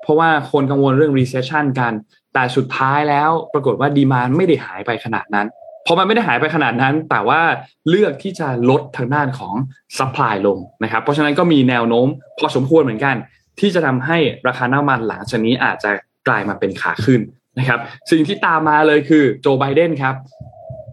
เพราะว่าคนกังวลเรื่อง recession กัน แต่สุดท้ายแล้วปรากฏว่าดีมานไม่ได้หายไปขนาดนั้นพอมันไม่ได้หายไปขนาดนั้น แต่ว่าเลือกที่จะลดทางด้านของ supply ลงนะครับ เพราะฉะนั้นก็มีแนวโน้มพอสมควรเหมือนกัน ที่จะทำให้ราคาน้ำมันหลังจากนี้อาจจะกลายมาเป็นขาขึ้นนะครับ สิ่งที่ตามมาเลยคือโจไบเดนครับ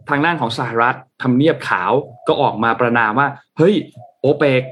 ทางด้านของสหรัฐทำเนียบขาวก็ออกมาประนามว่า เฮ้ย OPEC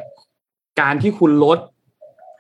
การที่คุณลด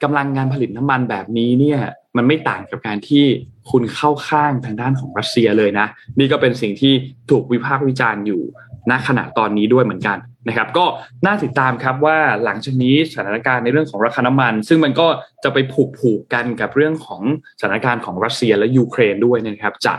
กำลังงานผลิตน้ำมันแบบนี้เนี่ยมันไม่ต่างกับการที่คุณเข้าข้างทางด้านของรัสเซียเลยนะ นี่ก็เป็นสิ่งที่ถูกวิพากษ์วิจารณ์อยู่ณขณะตอนนี้ด้วยเหมือนกันนะครับ ก็น่าติดตามครับว่าหลังจากนี้สถานการณ์ในเรื่องของราคาน้ำมัน ซึ่งมันก็จะไปผูกผูกกันกับเรื่องของสถานการณ์ของรัสเซียและยูเครนด้วยนะครับ จะ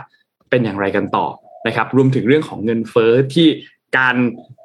เป็นอย่างไรกันต่อนะครับ รวมถึงเรื่องของเงินเฟ้อที่การ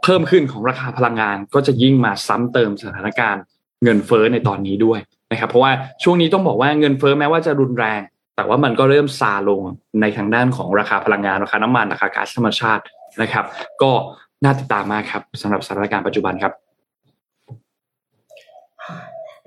เพิ่มขึ้นของราคาพลังงาน ก็จะยิ่งมาซ้ำเติมสถานการณ์เงินเฟ้อในตอนนี้ด้วย นะครับเพราะว่าช่วงนี้ต้องบอกว่าเงินเฟ้อแม้ว่าจะรุนแรง แต่ว่ามันก็เริ่มซาลงในทางด้านของราคาพลังงานราคาน้ำมันราคาก๊าซธรรมชาตินะครับ ก็น่าติดตามมากครับสำหรับสถานการณ์ปัจจุบันครับ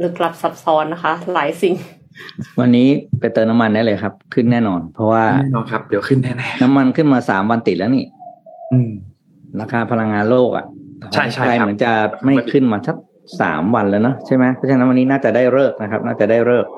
ลึกลับซับซ้อนนะคะ หลายสิ่ง วันนี้ไปเติมน้ำมันได้เลยครับ ขึ้นแน่นอน เพราะว่าแน่นอนครับเดี๋ยวขึ้นแน่น้ำมันขึ้นมาสามวันติดแล้วนี่ๆอืมราคาพลังงานโลกอะใช่ใช่ไทยครับเหมือนจะไม่ขึ้นมาสัก สามวันแล้วเนอะใช่ไหมเพราะฉะนั้นวันนี้น่าจะได้เลิกษ์นะครับ น่าจะได้เลิกษ์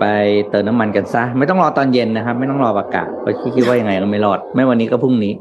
ไปเติมน้ำมันกันซะ ไม่ต้องรอตอนเย็นนะครับ ไม่ต้องรอประกาศเพราะคิดว่ายังไงก็ไม่รอด ไม่วันนี้ก็พรุ่งนี้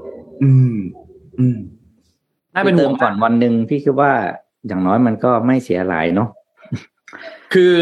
อืม อืมน่าเป็นเติห่วมงก่อนวันหนึ่งพี่คิดว่าอย่างน้อยมันก็ไม่เสียหลายเนาะคือ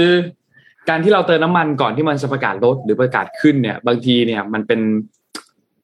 การที่เราเติมน้ำมันก่อนที่มันจะประกาศลดหรือประกาศขึ้นเนี่ย บางทีเนี่ย มันเป็น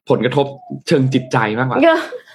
ผลกระทบเชิงจิตใจมากกว่าเยอะอืม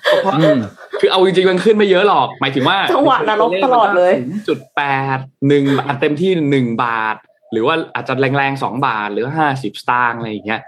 คือเอาจริงๆมันขึ้นไม่เยอะหรอก หมายถึงว่าจังหวะนรกตลอดเลยจุดแปดหนึ่งบาทเต็มที่หนึ่งบาท หรือว่าอาจจะแรงๆสองบาทหรือห้าสิบสตางค์อะไรอย่างเงี้ย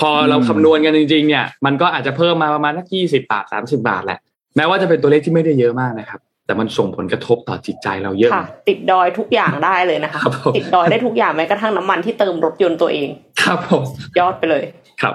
พอเราอืมคำนวณกันจริงๆเนี่ย มันก็อาจจะเพิ่มมาประมาณสักยี่สิบาทสามสิบาทแหละแม้ว่าจะเป็นตัวเลขที่ไม่ได้เยอะมากนะครับ แต่มันส่งผลกระทบต่อจิตใจเราเยอะค่ะติดดอยทุกอย่างได้เลยนะคะครับผมติดดอยได้ทุกอย่างแม้กระทั่งน้ำมันที่เติมรถยนต์ตัวเอง ครับผมยอดไปเลยครับ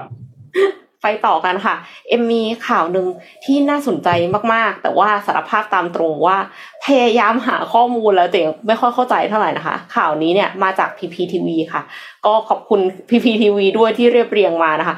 ไปต่อกันค่ะ เอ็มมีข่าวหนึ่งที่น่าสนใจมากๆ แต่ว่าสารภาพตามตรงว่า พยายามหาข้อมูลแล้วแต่ไม่ค่อยเข้าใจเท่าไหร่นะคะ ข่าวนี้เนี่ยมาจาก PPTV ค่ะ ก็ขอบคุณ PPTV ด้วยที่เรียบเรียงมานะคะ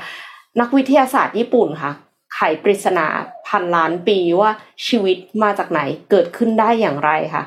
นักวิทยาศาสตร์ญี่ปุ่นค่ะ ไขปริศนาพันล้านปีว่าชีวิตมาจากไหนเกิดขึ้นได้อย่างไรค่ะ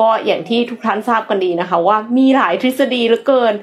ก็อย่างที่ทุกท่านทราบกันดีนะคะ ว่ามีหลายทฤษฎีเหลือเกิน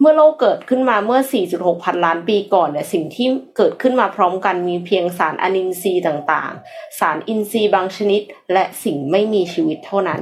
เมื่อโลกเกิดขึ้นมาเมื่อ 4.6 พันล้านปีก่อนเนี่ยสิ่งที่เกิดขึ้นมาพร้อมกันมีเพียงสารอนินทรีย์ต่างๆ สารอินทรีย์บางชนิด และสิ่งไม่มีชีวิตเท่านั้น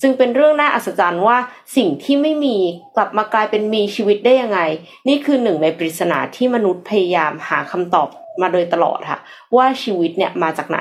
จึงเป็นเรื่องน่าอัศจรรย์ว่าสิ่งที่ไม่มีกลับมากลายเป็นมีชีวิตได้ยังไง นี่คือหนึ่งในปริศนาที่มนุษย์พยายามหาคำตอบมาโดยตลอดค่ะ ว่าชีวิตเนี่ยมาจากไหน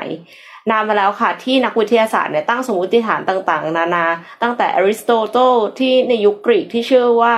นานมาแล้วค่ะ ที่นักวิทยาศาสตร์เนี่ยตั้งสมมติฐานต่างๆ นานา ตั้งแต่อริสโตเติลที่ในยุคกรีกที่เชื่อว่า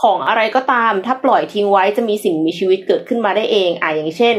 ของอะไรก็ตามถ้าปล่อยทิ้งไว้จะมีสิ่งมีชีวิตเกิดขึ้นมาได้เองอะอย่างเช่น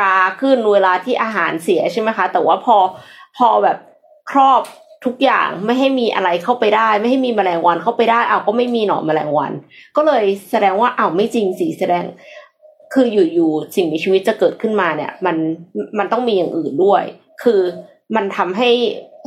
ราขึ้นเวลาที่อาหารเสียใช่ไหมคะ แต่ว่าพอพอแบบครอบทุกอย่างไม่ให้มีอะไรเข้าไปได้ ไม่ให้มีแมลงวันเข้าไปได้เอาวก็ไม่มีหนอนแมลงวัน ก็เลยแสดงว่าอ้าวไม่จริงสิแสดง คืออยู่ๆสิ่งมีชีวิตจะเกิดขึ้นมาเนี่ย มันมันต้องมีอย่างอื่นด้วย คือมันทำให้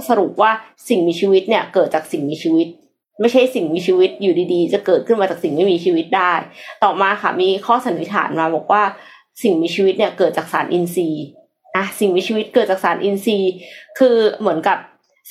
สรุปว่าสิ่งมีชีวิตเนี่ยเกิดจากสิ่งมีชีวิต ไม่ใช่สิ่งมีชีวิตอยู่ดีๆ จะเกิดขึ้นมาจากสิ่งไม่มีชีวิตได้ ต่อมาค่ะมีข้อสันนิษฐานมาบอกว่าสิ่งมีชีวิตเนี่ยเกิดจากสารอินทรีย์อะสิ่งมีชีวิตเกิดจากสารอินทรีย์ คือเหมือนกับ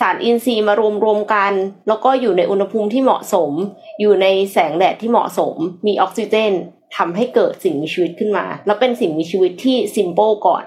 สารอินทรีย์มารวมรวมๆกัน แล้วก็อยู่ในอุณหภูมิที่เหมาะสม อยู่ในแสงแดดที่เหมาะสม มีออกซิเจนทำให้เกิดสิ่งมีชีวิตขึ้นมา แล้วเป็นสิ่งมีชีวิตที่ซิมเ l ิลก่อน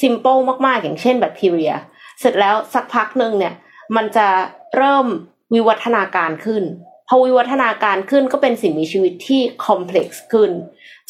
ซิมเ l ิลมากๆอย่างเช่นแบคทีเรีย เสร็จแล้วสักพักหนึ่งเนี่ยมันจะเริ่ม วิวัฒนาการขึ้นพอวิวัฒนาการขึ้นก็เป็นสิ่งมีชีวิตที่ complex ขึ้น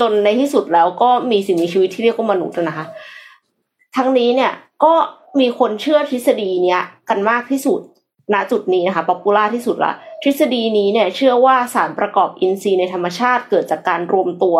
จนในที่สุดแล้วก็มีสิ่งมีชีวิตที่เรียกว่ามนุษย์นะคะ ทั้งนี้เนี่ยก็มีคนเชื่อทฤษฎีเนี้ยกันมากที่สุดณจุดนี้นะคะ popular ที่สุดละทฤษฎีนี้เนี่ยเชื่อว่าสารประกอบอินทรีย์ในธรรมชาติเกิดจากการรวมตัว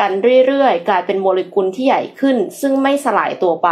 กันเรื่อยๆ กลายเป็นโมเลกุลที่ใหญ่ขึ้น ซึ่งไม่สลายตัวไป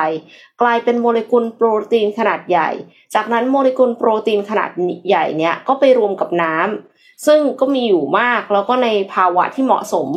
กลายเป็นโมเลกุลโปรตีนขนาดใหญ่ จากนั้นโมเลกุลโปรตีนขนาดใหญ่เนี่ยก็ไปรวมกับน้ำซึ่งก็มีอยู่มากแล้วก็ในภาวะที่เหมาะสม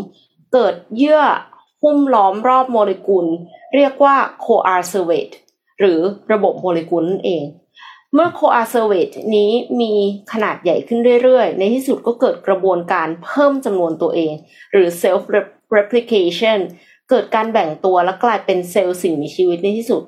เกิดเยื่อหุ้มล้อมรอบโมเลกุล เรียกว่า coarservate หรือระบบโมเลกุลนั่นเอง เมื่อ coarservate นี้มีขนาดใหญ่ขึ้นเรื่อยๆ ในที่สุดก็เกิดกระบวนการเพิ่มจำนวนตัวเอง หรือ self replication เกิดการแบ่งตัวและกลายเป็นเซลล์สิ่งมีชีวิตในที่สุด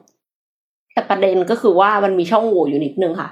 แต่ประเด็นก็คือว่ามันมีช่องโหว่อยู่นิดนึงค่ะ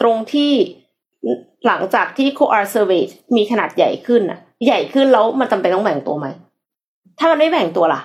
ตรงที่หลังจากที่ coarservate มีขนาดใหญ่ขึ้นอะใหญ่ขึ้นแล้วมันจำเป็นต้องแบ่งตัวไหม ถ้ามันไม่แบ่งตัวล่ะ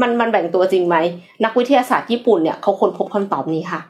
มันมันแบ่งตัวจริงไหม นักวิทยาศาสตร์ญี่ปุ่นเนี่ยเขาค้นพบคำตอบนี้ค่ะ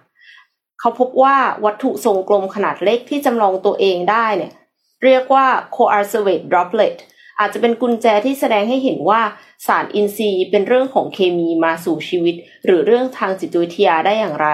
เขาพบว่าวัตถุทรงกลมขนาดเล็กที่จำลองตัวเองได้เนี่ย เรียกว่า coarservate droplet อาจจะเป็นกุญแจที่แสดงให้เห็นว่าสารอินทรีย์เป็นเรื่องของเคมีมาสู่ชีวิต หรือเรื่องทางจิตวิทยาได้อย่างไร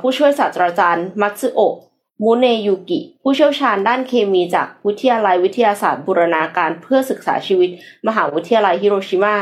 ผู้ช่วยศาสตราจารย์มัตสึโอะมูเนยุกิ ผู้เชี่ยวชาญด้านเคมีจากวิทยาลัยวิทยาศาสตร์บูรณาการเพื่อศึกษาชีวิต มหาวิทยาลัยฮิโรชิมา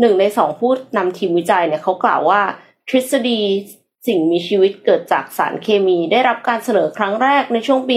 หนึ่งในสองผู้นำทีมวิจัยเนี่ยเขากล่าวว่าทฤษฎี สิ่งมีชีวิตเกิดจากสารเคมีได้รับการเสนอครั้งแรกในช่วงปี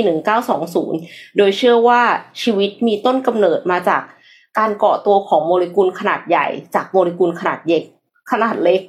1920 โดยเชื่อว่าชีวิตมีต้นกำเนิดมาจากการเกาะตัวของโมเลกุลขนาดใหญ่ จากโมเลกุลขนาดเล็กขนาดเล็ก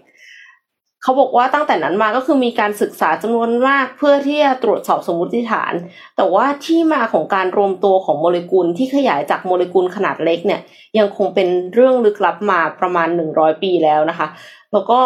เขาบอกว่าตั้งแต่นั้นมาก็คือมีการศึกษาจำนวนมากเพื่อที่จะตรวจสอบสมมติฐาน แต่ว่าที่มาของการรวมตัวของโมเลกุลที่ขยายจากโมเลกุลขนาดเล็กเนี่ยยังคงเป็นเรื่องลึกลับมาประมาณหนึ่งร้อยปีแล้วนะคะ แล้วก็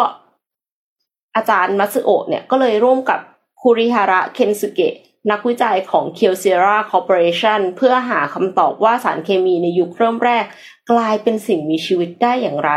อาจารย์มัตสึโอะเนี่ยก็เลยร่วมกับคุริฮาระเคนสุเกะนักวิจัยของ k y o s e r a Corporation เพื่อหาคำตอบว่าสารเคมีในยุคเริ่มแรก กลายเป็นสิ่งมีชีวิตได้อย่างไร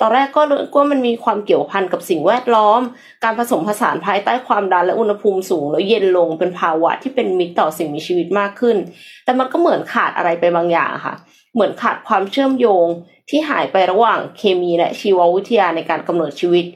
ตอนแรกก็รู้ว่ามันมีความเกี่ยวพันกับสิ่งแวดล้อม การผสมผสานภายใต้ความดันและอุณหภูมิสูง แล้วเย็นลงเป็นภาวะที่เป็นมิตรต่อสิ่งมีชีวิตมากขึ้น แต่มันก็เหมือนขาดอะไรไปบางอย่างค่ะ เหมือนขาดความเชื่อมโยงที่หายไประหว่างเคมีและชีววิทยาในการกำเนิดชีวิต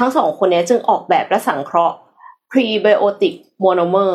ทั้งสองคนนี้จึงออกแบบและสังเคราะห์ prebiotic monomer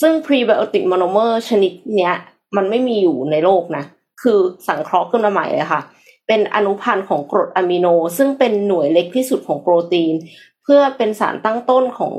ซึ่ง prebiotic monomer ชนิดเนี้ย มันไม่มีอยู่ในโลกนะ คือสังเคราะห์ขึ้นมาใหม่เลยค่ะ เป็นอนุพันธ์ของกรดอะมิโน ซึ่งเป็นหน่วยเล็กที่สุดของโปรตีน เพื่อเป็นสารตั้งต้นของ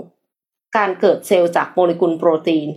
การเกิดเซลล์จากโมเลกุลโปรตีน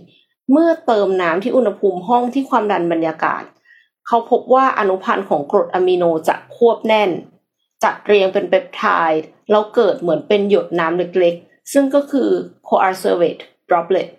เมื่อเติมน้ำที่อุณหภูมิห้องที่ความดันบรรยากาศ เขาพบว่าอนุพันธ์ของกรดอะมิโนจะควบแน่น จัดเรียงเป็นเปปไทด์ แล้วเกิดเหมือนเป็นหยดน้ำเล็กๆ ซึ่งก็คือ coarservate droplet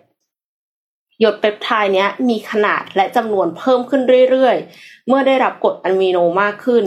หยดเปปไทด์นี้มีขนาดและจำนวนเพิ่มขึ้นเรื่อยๆ เมื่อได้รับกรดอะมิโนมากขึ้น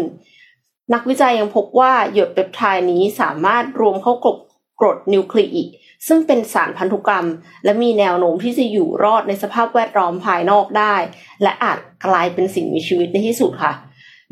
นักวิจัยยังพบว่าหยดเปปไทด์นี้สามารถรวมเข้ากรดกรดนิวคลีอิกซึ่งเป็นสารพันธุกรรม และมีแนวโน้มที่จะอยู่รอดในสภาพแวดล้อมภายนอกได้ และอาจกลายเป็นสิ่งมีชีวิตในที่สุดค่ะ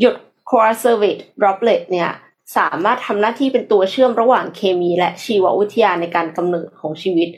หยด c o r s e r v a t e droplet เนี่ย สามารถทำหน้าที่เป็นตัวเชื่อมระหว่างเคมีและชีววิทยาในการกำเนิดของชีวิต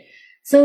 ซึ่ง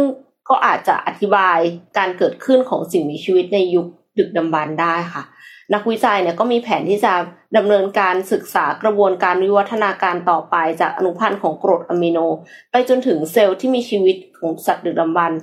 ก็อาจจะอธิบายการเกิดขึ้นของสิ่งมีชีวิตในยุคดึกดำบรรพ์ได้ค่ะ นักวิจัยเนี่ยก็มีแผนที่จะดำเนินการศึกษากระบวนการวิวัฒนาการต่อไปจากอนุพันธ์ของกรดอะมิโน ไปจนถึงเซลล์ที่มีชีวิตของสัตว์ดึกดำบรรพ์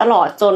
ตลอดจน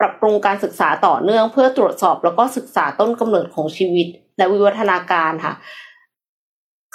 ปรับปรุงการศึกษาต่อเนื่องเพื่อตรวจสอบแล้วก็ศึกษาต้นกำเนิดของชีวิตและวิวัฒนาการค่ะ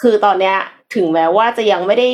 คือตอนเนี้ยถึงแม้ว่าจะยังไม่ได้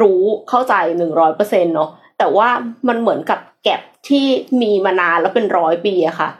รู้เข้าใจหนึ่งร้อยเปอร์เซ็นเนาะแต่ว่ามันเหมือนกับแก็บที่มีมานานแล้วเป็นร้อยปีอะค่ะ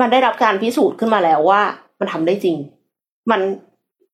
มันได้รับการพิสูจน์ขึ้นมาแล้วว่า มันทำได้จริง มัน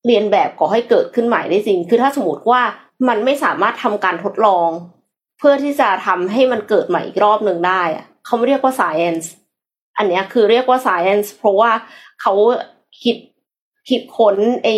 เรียนแบบก่อให้เกิดขึ้นใหม่ได้จริง คือถ้าสมมติว่ามันไม่สามารถทำการทดลอง เพื่อที่จะทำให้มันเกิดใหม่อีกรอบหนึ่งได้อะเขาไม่เรียกว่า science อันนี้คือเรียกว่า science เพราะว่าเขาคิดคิดค้นไอ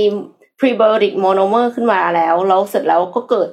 prebiotic monomer ขึ้นมาแล้ว แล้วเสร็จแล้วก็เกิด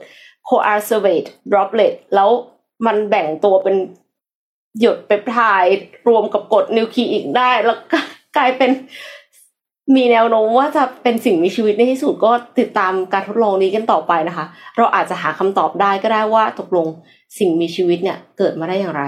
coarservate droplet แล้วมันแบ่งตัวเป็นหยดเปปไทด์รวมกับกรดนิวคลีอิกได้ แล้วกลายเป็นมีแนวโน้มว่าจะเป็นสิ่งมีชีวิตในที่สุดก็ติดตามการทดลองนี้กันต่อไปนะคะ เราอาจจะหาคำตอบได้ก็ได้ว่าตกลงสิ่งมีชีวิตเนี่ยเกิดมาได้อย่างไร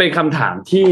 เป็นคำถามที่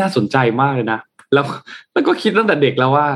น่าสนใจมากเลยนะ แล้ว แล้วก็คิดตั้งแต่เด็กแล้วว่า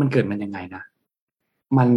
มันเกิดมันยังไงนะมัน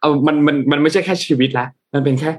เอามันมันมันไม่ใช่แค่ชีวิตแล้วมันเป็นแค่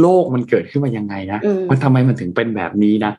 โลกมันเกิดขึ้นมายังไงนะมันทำไมมันถึงเป็นแบบนี้นะ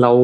แล้ว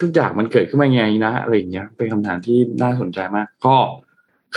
ทุกอย่างมันเกิดขึ้นมายังไงนะอะไรอย่างเงี้ย เป็นคำถามที่น่าสนใจมาก ก็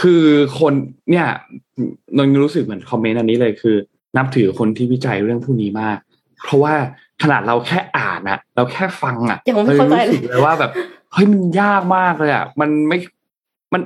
คือคนเนี่ยนนรู้สึกเหมือนคอมเมนต์อันนี้เลยคือ นับถือคนที่วิจัยเรื่องพวกนี้มาก เพราะว่าขนาดเราแค่อ่านอะเราแค่ฟังอะยังไม่เข้าใจเลยว่าแบบเฮ้ยมันยากมากเลยอะมันไม่มัน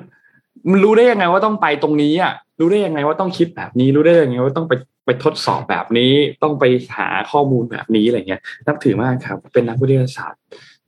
มันรู้ได้ยังไงว่าต้องไปตรงนี้อะ รู้ได้ยังไงว่าต้องคิดแบบนี้ รู้ได้ยังไงว่าต้องไปไปทดสอบแบบนี้ ต้องไปหาข้อมูลแบบนี้อะไรเงี้ย นับถือมากครับ เป็นนักวิทยาศาสตร์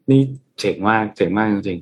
นี่เจ๋งมาก เจ๋งมากจริง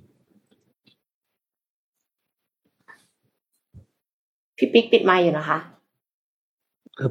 พี่ปิ๊กปิดไมค์อยู่นะคะ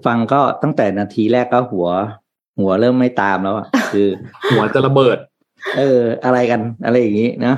ฟังก็ตั้งแต่นาทีแรกก็หัว หัวเริ่มไม่ตามแล้วอะคือ หัวจะระเบิด เออ อะไรกัน อะไรอย่างนี้นะ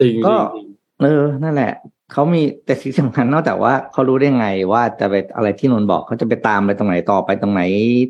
จริงก็จริงเออ นั่นแหละเขามีแต่สิ่งสำคัญนอกจากว่าเขารู้ได้ไงว่าจะไปอะไรที่นนท์บอกเขาจะไปตามไปตรงไหนต่อไปตรงไหน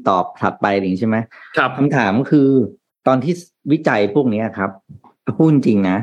ตอบถัดไปอย่างนี้ใช่ไหมครับคำถามคือตอนที่วิจัยพวกเนี้ยครับพูดจริงนะ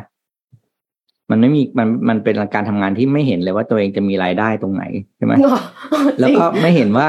มันไม่มีมันมันเป็นการทำงานที่ไม่เห็นเลยว่าตัวเองจะมีรายได้ตรงไหนใช่ไหมแล้วก็ไม่เห็นว่า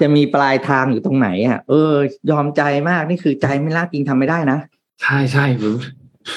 จะมีปลายทางอยู่ตรงไหนอะ เออ ยอมใจมากนี่คือใจไม่รักจริงทำไม่ได้นะ ใช่ใช่ผม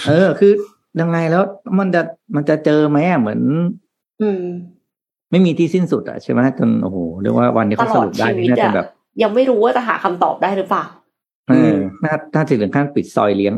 เออ คือยังไงแล้วมันจะมันจะเจอไหมอะเหมือน อืม ไม่มีที่สิ้นสุดอะใช่ไหมจนโอ้โหเรียกว่าวันที่ตเขาลสอดรุปได้ชีวินี่ตน่าจะอะแบบ ยังไม่รู้ว่าจะหาคำตอบได้หรือเปล่าเออน่าน่าจะถึงขั้นปิดซอยเลี้ยง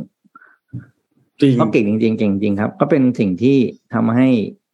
จริงก็เก่งจริงๆเก่งจริงครับ ก็เป็นสิ่งที่ทำให้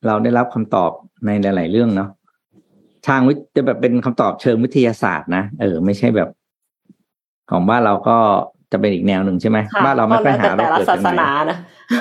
เราได้รับคำตอบในหลาย ๆ เรื่องเนาะ ทางวิทจะแบบเป็นคำตอบเชิงวิทยาศาสตร์นะเออ ไม่ใช่แบบ ของบ้านเราก็จะเป็นอีกแนวหนึ่งใช่ไหมค่ะบ้านเราไม่ค่อยหาก็แล้วแต่แต่ละเกิดศาจากสไหนนานะ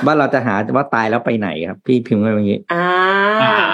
บ้านเราจะหาว่าตายแล้วไปไหนครับ พี่พิมพ์ไว้อย่างนี้อ่า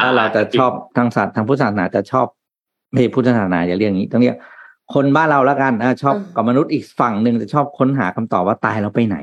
ถ้าเราจะชอบทางศาสตร์ทางพุทธศาสนาจะชอบไม่ใช่พุทธศาสนาอย่าเรียกอย่างนี้ต้องเรียกคนบ้านเราแล้วกันอ่าชอบกับมนุษย์อีกฝั่งหนึ่งจะชอบค้นหาคำตอบว่าตายแล้วไปไหน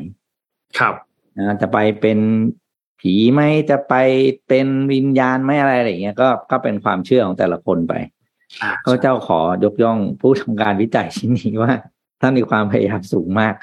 ครับอ่าจะไปเป็น ผีไหมจะไปเป็นวิญญาณไหมอะไรอะไรอย่างเงี้ยก็ก็เป็นความเชื่อของแต่ละคนไปอ่าก็เจ้าขอยกย่องผู้ทำการวิจัยชิ้นนี้ว่าท่านมีความพยายามสูงมาก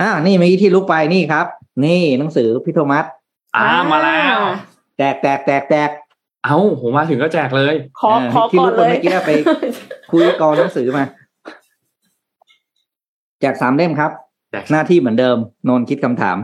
อ่านี่เมื่อกี้ที่ลุกไปนี่ครับ นี่หนังสือพี่โทมัสอ่ามาแล้วแตกแตกแตกแตกเอ้าผมมาถึงก็แจกเลย ขอเออขอที่ก่อนรู้เลยเมื่อกี้ไป คุยกองหนังสือมาแจกสามเล่มครับแจกหน้าที่เหมือนเดิม นนท์คิดคำถาม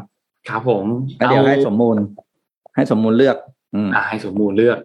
ครับผมแล้วเดี๋ยวให้สมมูล ให้สมมูลเลือก อืมอ่าให้สมมูลเลือก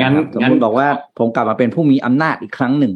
งั้นครับสมงั้นมูลบอกว่าผมกลับมาเป็นผู้มีอำนาจอีกครั้งหนึ่ง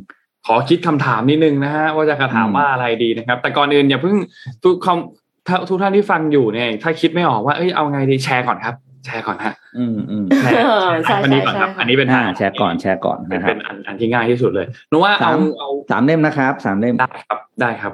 ขอคิดคำถามนิดนึงนะฮะว่าจะกระถามอืมว่าอะไรดีนะครับ แต่ก่อนอื่นอย่าเพิ่งทุกคำถ้าทุกท่านที่ฟังอยู่เนี่ย ถ้าคิดไม่ออกว่าเอ้ยเอาไงดีแชร์ก่อนครับ แชร์ก่อนฮะ อืมอืมแชร์เออใช่อันนี้ก่อนครับใช่อันนี้เป็นอ่าแชร์ก่อนแชร์ก่อนเป็นนะครัเป็บนอันอันที่ง่ายที่สุดเลยนึกว่าเอาสามเอาสามเล่มนะครับสามเล่มได้ครับได้ครับ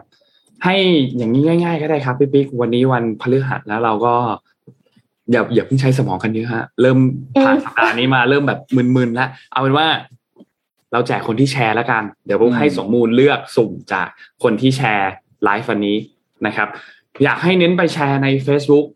ให้อย่างนี้ง่าย ๆ ก็ได้ครับพี่ปิ๊กวันนี้วันพฤหัสแล้วเราก็อย่าอย่าเพิ่งใช้สมองกันเยอะฮะเริ่มผ่านสัปดาห์นี้มาเริ่มแบบมึนๆแล้วเอาเป็นว่า เราแจกคนที่แชร์แล้วกัน เดี๋ยวผมอืมให้สมมูลเลือกสุ่มจากคนที่แชร์ไลฟ์วันนี้นะครับ อยากให้เน้นไปแชร์ใน Facebook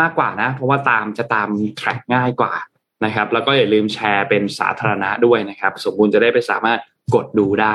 มากกว่านะ เพราะว่าตามจะตามแทร็กง่ายกว่านะครับ แล้วก็อย่าลืมแชร์เป็นสาธารณะด้วยนะครับ สมบูรณ์จะได้ไปสามารถกดดูได้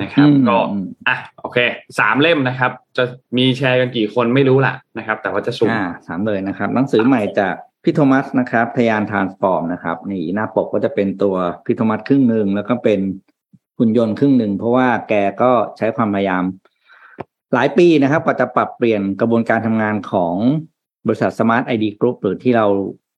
นะครับอืมก็อืมอะโอเคสามเล่มนะครับ จะมีแชร์กันกี่คนไม่รู้ล่ะนะครับ แต่ว่าจะสุ่มอ่าสามเลยนะครับ หนังสือใหม่จากพี่โทมัสนะครับพยานทานสฟอร์มนะครับ นี่หน้าปกก็จะเป็นตัวพี่โทมัสครึ่งหนึ่งแล้วก็เป็นหุ่นยนต์ครึ่งหนึ่งเพราะว่าแกก็ใช้ความพยายาม หลายปีนะครับกว่าจะปรับเปลี่ยนกระบวนการทำงานของบริษัท Smart ID Group หรือที่เรา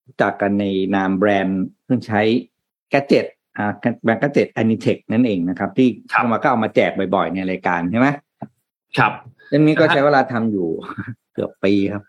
รู้จักกันในนามแบรนด์เครื่องใช้แกจิตอ่า แบรนด์แกจิต Anitech นั่นเองนะครับ ที่ครับเข้ามาก็เอามาแจกบ่อยๆ ในรายการใช่ไหมครับเรื่องนี้ก็ใช้เวลาทำอยู่เกือบปีครับ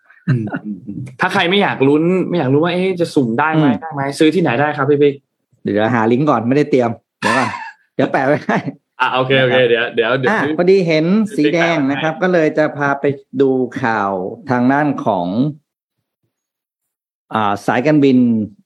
ถ้าใครไม่อยากลุ้น ไม่อยากรู้ว่าเอ๊ะจะสุ่มได้ไหมอืมได้ไหมซื้อที่ไหนได้ครับพี่ปิ๊กเดี๋ยวหาลิงก์ก่อนไม่ได้เตรียมเดี๋ยวก่อนเดี๋ยวแปะไว้ให้อะโอเคโอเคเดี๋ยวเดี๋ยวเดี๋ยวอะซื้อพอดีเห็นสีแดงแปะไว้ให้นะครับ ก็เลยจะพาไปดูข่าวทางด้านของ อ่าสายการบินอ่า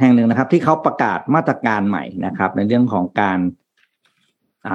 แห่งหนึ่งนะครับ ที่เขาประกาศมาตรการใหม่นะครับ ในเรื่องของการอ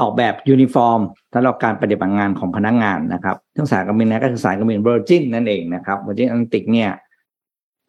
ออกแบบยูนิฟอร์มสำหรับการปฏิบัติงานของพนักงานนะครับทั้งสายการบินนะก็คือสายการบิน Virgin นั่นเองนะครับ Virgin Atlantic เนี่ย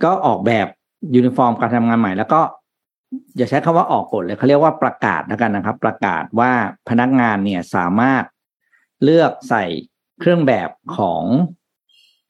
ก็ออกแบบยูนิฟอร์มการทำงานใหม่ แล้วก็อย่าใช้คำว่าออกกฎเลยเขาเรียกว่าประกาศแล้วกันนะครับ ประกาศว่าพนักงานเนี่ยสามารถเลือกใส่เครื่องแบบของ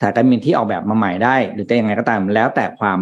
สายการบินที่ออกแบบมาใหม่ได้ หรือจะยังไงก็ตามแล้วแต่ความ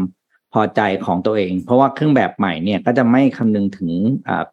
พอใจของตัวเอง เพราะว่าเครื่องแบบใหม่เนี่ยก็จะไม่คำนึงถึง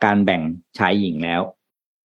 การแบ่งชายหญิงแล้ว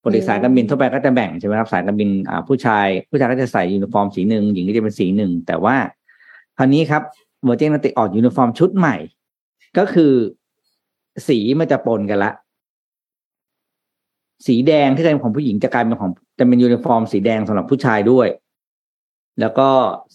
ปกติสายการบินทั่วไปก็จะแบ่งใช่ไหมครับสายการบินผู้ชาย ผู้ชายก็จะใส่ยูนิฟอร์มสีหนึ่งหญิงก็จะเป็นสีหนึ่งแต่ว่าคราวนี้ครับ Virgin Atlantic ออกยูนิฟอร์มชุดใหม่ ก็คือสีมันจะปนกันละ สีแดงที่เป็นของผู้หญิงจะกลายเป็นของจะเป็นยูนิฟอร์มสีแดงสำหรับผู้ชายด้วย แล้วก็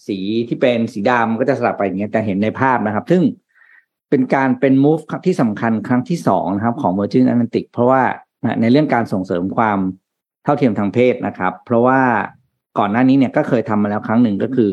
สีที่เป็นสีดำก็จะสลับไปอย่างเงี้ยจะเห็นในภาพนะครับ ซึ่งเป็นการเป็น move ที่สำคัญครั้งที่สองนะครับ ของ Virgin Atlantic เพราะว่าในเรื่องการส่งเสริมความเท่าเทียมทางเพศนะครับ เพราะว่าก่อนหน้านี้เนี่ยก็เคยทำมาแล้วครั้งหนึ่งก็คือ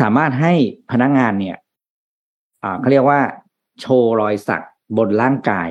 สามารถให้พนักงานเนี่ยเขาเรียกว่า โชว์รอยสักบนร่างกาย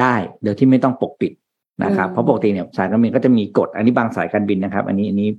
ได้โดยที่ไม่ต้องปกปิดนะครับ เพราะปกติเนี่ยสายการบินก็จะมีกฎอันนี้บางสายการบินนะครับ อันนี้อันนี้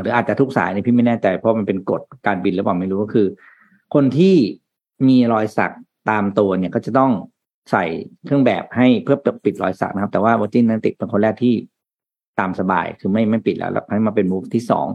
หรืออาจจะทุกสายนี่พี่ไม่แน่ใจ เพราะมันเป็นกฎการบินหรือเปล่าไม่รู้ก็คือ คนที่มีรอยสักตามตัวเนี่ยก็จะต้องใส่เครื่องแบบให้เพื่อปิดรอยสักนะครับ แต่ว่า Virgin Atlantic เป็นคนแรกที่ตามสบายคือไม่ไม่ปิดแล้วแล้วให้มาเป็นมูฟที่สอง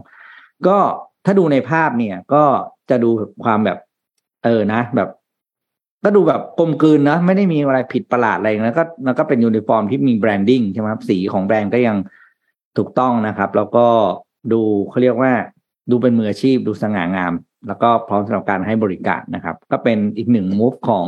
ก็ถ้าดูในภาพเนี่ย ก็จะดูความแบบ เออนะ แบบก็ดูแบบกลมกลืนนะไม่ได้มีอะไรผิดประหลาดอะไรแล้วก็แล้วก็เป็นยูนิฟอร์มที่มี branding ใช่ไหมครับสีของแบรนด์ก็ยังถูกต้องนะครับ แล้วก็ ดูเขาเรียกว่าดูเป็นมืออาชีพดูสง่างาม แล้วก็พร้อมสำหรับการให้บริการนะครับ ก็เป็นอีกหนึ่ง move ของ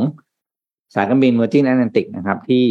สายการบิน Virgin Atlantic นะครับ ที่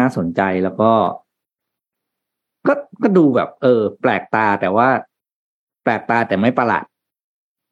น่าสนใจแล้วก็ ก็ก็ดูแบบ เออ แปลกตาแต่ว่า แปลกตาแต่ไม่ประหลาด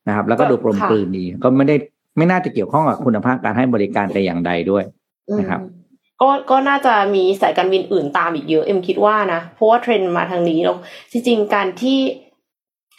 นะครับ แล้วก็ดูกลมกลืนดีก็ไม่ได้ไม่น่าจะเกี่ยวข้องกับคุณภาพการให้บริการแต่อย่างใดด้วยนะครับ ก็ก็น่าจะมีสายการบินอื่นตามอีกเยอะเอ็มคิดว่านะเพราะว่าเทรนด์มาทางนี้แล้วจริงๆการที่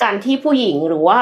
การที่ผู้หญิงหรือว่า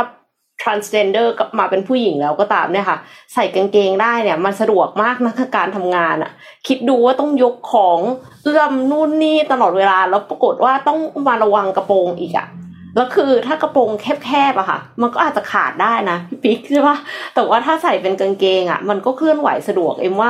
transgender มาเป็นผู้หญิงแล้วก็ตามเนี่ยค่ะ ใส่กางเกงได้เนี่ย มันสะดวกมากนะการทำงานอะ่ะ คิดดูว่าต้องยกของเอื้อมนู่นนี่ตลอดเวลาแล้วปรากฏว่าต้องมาระวังกระโปรงอีกอะ่ะแล้วคือถ้ากระโปรงแคบๆอะค่ะ มันก็อาจจะขาดได้นะพี่ปิ๊กใช่ปะแต่ว่าถ้าใส่เป็นกางเกงอะมันก็เคลื่อนไหวสะดวกเอ็มว่า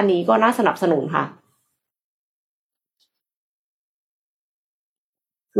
อันนี้ก็น่าสนับสนุนค่ะ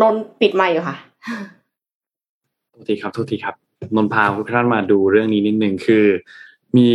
นนปิดไมค์อยู่ค่ะโทษทีครับโทษทีครับนนพาทุกท่านมาดูเรื่องนี้นิดนึงคือ มี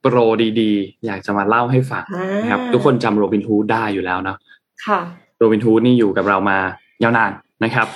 โปรดีๆ อยากจะมาเล่าให้ฟังนะครับ ทุกคนจำโรบินฮูดได้อยู่แล้วเนาะค่ะโรบินฮูดนี่อยู่กับเรามายาวนานนะครับ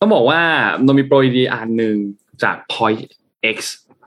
ต้องบอกว่านนมีโปรดีๆอันหนึ่งจาก Point X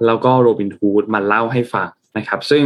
แล้วก็โรบินฮูดมาเล่าให้ฟังนะครับ ซึ่ง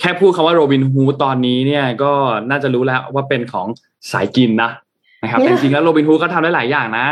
แค่พูดคำว่าโรบินฮูดตอนนี้เนี่ยก็น่าจะรู้แล้วว่าเป็นของสายกินเนาะนะครับจริงๆแล้วโรบินฮูดเขาทำได้หลายอย่างนะ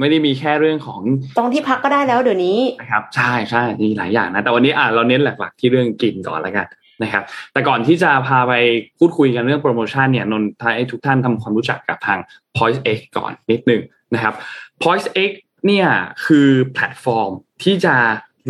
ไม่ได้มีแค่เรื่องของตรงที่พักก็ได้แล้วเดี๋ยวนี้นะครับ ใช่ใช่มีหลายอย่างนะ แต่วันนี้อะเราเน้นหลักๆที่เรื่องกินก่อนแล้วกันนะครับ แต่ก่อนที่จะพาไปพูดคุยกันเรื่องโปรโมชั่นเนี่ยนนทายให้ทุกท่านทำความรู้จักกับทาง Point X ก่อนนิดนึงนะครับ Point X เนี่ยคือแพลตฟอร์มที่จะ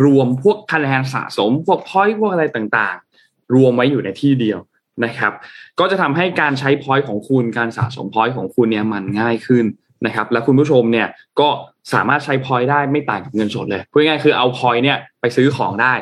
รวมพวกคะแนนสะสมพวก point พวกอะไรต่างๆ รวมไว้อยู่ในที่เดียวนะครับ ก็จะทำให้การใช้ point ของคุณการสะสม point ของคุณเนี่ยมันง่ายขึ้นนะครับ และคุณผู้ชมเนี่ยก็สามารถใช้พอยต์ได้ไม่ต่างกับเงินสดเลยพูดง่ายคือเอาพอยต์เนี่ยไปซื้อของได้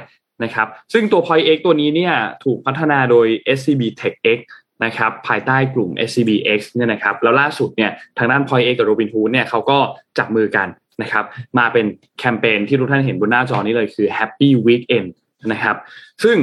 นะครับ ซึ่งตัว Point X ตัวนี้เนี่ยถูกพัฒนาโดย SCB Tech X นะครับภายใต้กลุ่ม SCBX เนี่ยนะครับแล้วล่าสุดเนี่ยทางด้าน Point X กับ Robinhood เนี่ยเขาก็จับมือกันนะครับมาเป็นแคมเปญที่ทุกท่านเห็นบนหน้าจอนี้เลยคือ Happy Weekend นะครับซึ่ง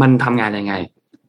มันทำงานยังไง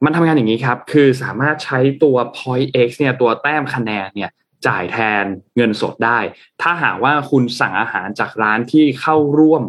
มันทำงานอย่างนี้ครับ คือสามารถใช้ตัว Point X เนี่ยตัวแต้มคะแนนเนี่ยจ่ายแทนเงินสดได้ ถ้าหากว่าคุณสั่งอาหารจากร้านที่เข้าร่วม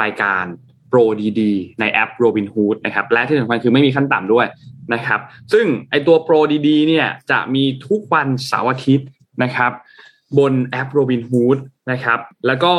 รายการโปรดีๆในแอป Robinhood นะครับ และที่สำคัญคือไม่มีขั้นต่ำด้วยนะครับ ซึ่งไอตัวโปรดีๆเนี่ยจะมีทุกวันเสาร์อาทิตย์นะครับ บนแอป Robinhood นะครับ แล้วก็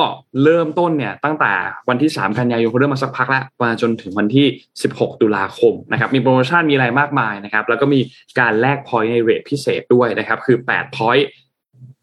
เริ่มต้นเนี่ยตั้งแต่วันที่ 3 กันยายนเริ่มมาสักพักแล้วมาจนถึงวันที่ 16 ตุลาคมนะครับ มีโปรโมชั่นมีอะไรมากมายนะครับ แล้วก็มีการแลก point ใน rate พิเศษด้วยนะครับ คือ8 point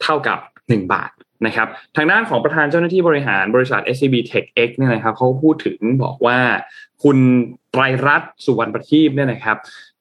เท่ากับ 1 บาทนะครับ ทางด้านของประธานเจ้าหน้าที่บริหารบริษัท SCB Tech X เนี่ยนะครับเขาพูดถึงบอกว่าคุณไตรรัตน์สุวรรณประทีปเนี่ยนะครับ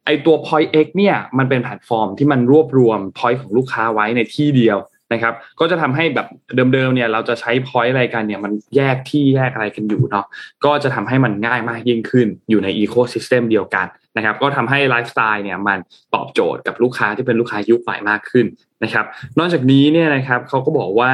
ไอตัว Point X เนี่ยมันเป็นแพลตฟอร์มที่มันรวบรวม Point ของลูกค้าไว้ในที่เดียว นะครับ ก็จะทำให้แบบเดิมๆเนี่ยเราจะใช้ Point อะไรกันเนี่ยมันแยกที่แยกอะไรกันอยู่เนาะก็จะทำให้มันง่ายมากยิ่งขึ้นอยู่ใน ecosystem เดียวกันนะครับ ก็ทำให้ไลฟ์สไตล์เนี่ยมันตอบโจทย์กับลูกค้าที่เป็นลูกค้ายุคใหม่มากขึ้นนะครับ นอกจากนี้เนี่ยนะครับเขาก็บอกว่า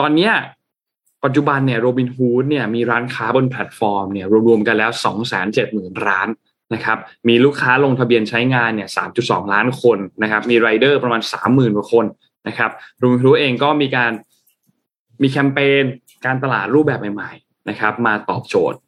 ตอนเนี้ยปัจจุบันเนี่ยโรบินฮูดเนี่ยมีร้านค้าบนแพลตฟอร์มเนี่ยรวมๆกันแล้ว 270,000 ร้านนะครับมีลูกค้าลงทะเบียนใช้งานเนี่ย3.2 ล้านคนนะครับมีไรเดอร์ประมาณ 30,000กว่าคน นะครับรบินฮูเองก็มีการมีแคมเปญการตลาดรูปแบบใหม่ๆนะครับมาตอบโจทย์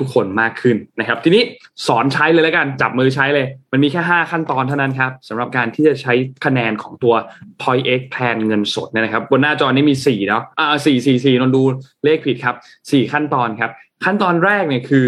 ทุกๆ คนมากขึ้นนะครับ ทีนี้สอนใช้เลยแล้วกันจับมือใช้เลย มันมีแค่ 5 ขั้นตอนเท่านั้นครับสำหรับการที่จะใช้คะแนนของตัว Point X แทนเงินสดนะครับ บนหน้าจอนี้มี 4 เนาะอ่าสี่สี่สี่นนดูเลขผิดครับ 4 ขั้นตอนครับ ขั้นตอนแรกเนี่ยคือ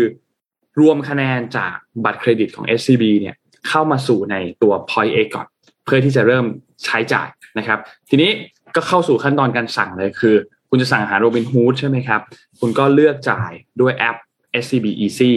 รวมคะแนนจากบัตรเครดิตของ SCB เนี่ยเข้ามาสู่ในตัว Point X ก่อน เพื่อที่จะเริ่มใช้จ่าย นะครับ ทีนี้ก็เข้าสู่ขั้นตอนการสั่งเลยคือ คุณจะสั่งอาหารโรบินฮูดใช่ไหมครับ คุณก็เลือกจ่ายด้วยแอป SCB Easy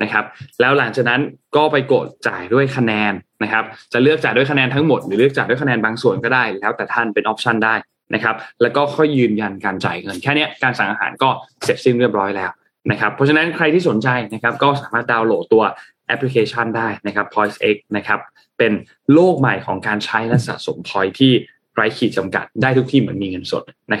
นะครับแล้วหลังจากนั้นก็ไปกดจ่ายด้วยคะแนนนะครับ จะเลือกจ่ายด้วยคะแนนทั้งหมดหรือเลือกจ่ายด้วยคะแนนบางส่วนก็ได้ แล้วแต่ท่านเป็น option ได้นะครับ แล้วก็ค่อยยืนยันการจ่ายเงินแค่นี้การสั่งอาหารก็เสร็จสิ้นเรียบร้อยแล้วนะครับ เพราะฉะนั้นใครที่สนใจนะครับก็สามารถดาวน์โหลดตัวแอปพลิเคชันได้นะครับ Point X นะครับเป็นโลกใหม่ของการใช้และสะสม point ที่ ไร้ขีดจำกัดได้ทุกที่เหมือนมีเงินสดนะ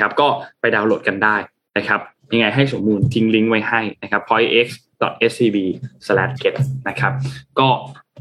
ครับ ก็ไปดาวน์โหลดกันได้นะครับ ยังไงให้สมมูลทิ้งลิงก์ไว้ให้นะครับ pointx.scb/get นะครับ ก็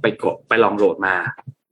ไปกดไปลองโหลดมา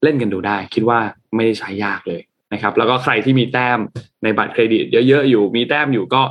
เล่นกันดูได้ คิดว่าไม่ได้ใช้ยากเลยนะครับ แล้วก็ใครที่มีแต้มในบัตรเครดิต เยอะๆอยู่ มีแต้มอยู่ก็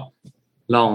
ลอง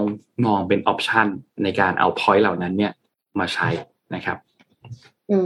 มองเป็นออปชันในการเอา point เหล่านั้นเนี่ยมาใช้นะครับ อื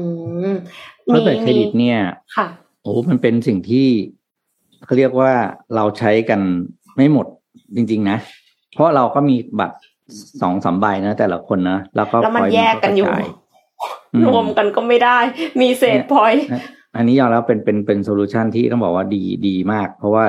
มเพราะบัตรเครดิตเนี่ย ค่ะ โอ้มันเป็นสิ่งที่ เขาเรียกว่าเราใช้กันไม่หมดจริง ๆ นะ เพราะเราก็มีบัตรสองสามใบนะแต่ละคนนะแล้วก็แล้วมัน point แยกกันอยู่ระจาอืมรวมกันก็ไม่ได้ มีเศษ pointอันนี้ยอมแล้วเป็นเป็นเป็น solution ที่ต้องบอกว่าดีดีมาก เพราะว่า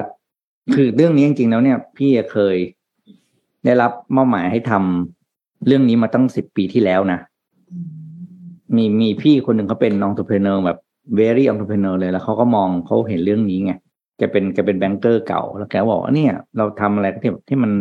คือเรื่องนี้จริงๆแล้วเนี่ย พี่เคย ได้รับมอบหมายให้ทำเรื่องนี้มาตั้งสิบปีที่แล้วนะมีมีพี่คนหนึ่งเขาเป็นองค์ประกอบแบบ very entrepreneur เลยแล้วเขาก็มองเขาเห็นเรื่องนี้ไง แกเป็นแกเป็น banker เก่าแล้วแกบอกว่าเนี่ย เราทำอะไรที่ที่มัน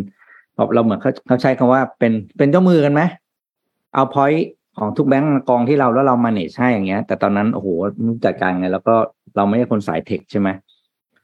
เราเหมือนเขาเขาใช้คำว่าเป็นเป็นเจ้ามือกันไหมเอา point ของทุกแบงก์กองที่เราแล้วเรา manage ให้อย่างเงี้ย แต่ตอนนั้นโอ้โหจัดการไงแล้วก็เราไม่ใช่คนสาย tech ใช่ไหม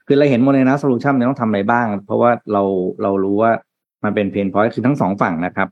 คือเราเห็นโมเดลนะ solution มันต้องทำอะไรบ้าง เพราะว่าเราเรารู้ว่ามันเป็น pain point คือทั้งสองฝั่งนะครับ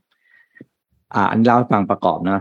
อ่า อันเล่าให้ฟังประกอบเนาะ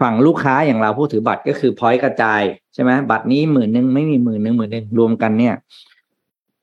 ฝั่งลูกค้าอย่างเราผู้ถือบัตรก็คือ point กระจายใช่ไหมบัตรนี้หมื่นหนึ่งไม่มีหมื่นหนึ่งหมื่นหนึ่งรวมกันเนี่ย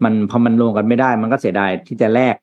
มันพอมันรวมกันไม่ได้ มันก็เสียดายที่จะแลก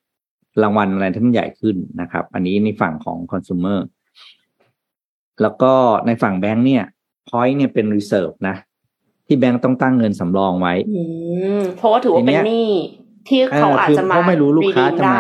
รางวัลอะไรที่มันใหญ่ขึ้นนะครับ อันนี้ในฝั่งของคอน sumer แล้วก็ในฝั่งแบงค์เนี่ย point เนี่ยเป็น reserve นะที่แบงค์ต้องตั้งเงินสำรองไว้อืมเพราะว่าถือว่าเป็นหนี้ที่เขาอาจจะมาเคืเพราะไม่รู้ลูกค้า redeem จะมาได้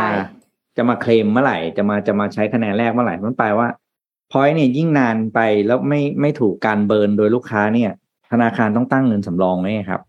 จะมาเคลมเมื่อไหร่ จะมาจะมาใช้คะแนนแรกเมื่อไหร่มันแปลว่าพอยต์เนี่ยยิ่งนานไปแล้วไม่ไม่ถูกการเบิร์นโดยลูกค้าเนี่ย ธนาคารต้องตั้งเงินสำรองไว้ครับ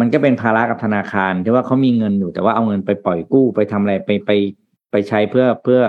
มันก็เป็นภาระกับธนาคารที่ว่าเขามีเงินอยู่แต่ว่าเอาเงินไปปล่อยกู้ไปทำอะไรไปไปไปใช้เพื่อเพื่อ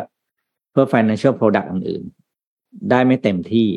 เพื่อ financial product อื่นๆ ได้ไม่เต็มที่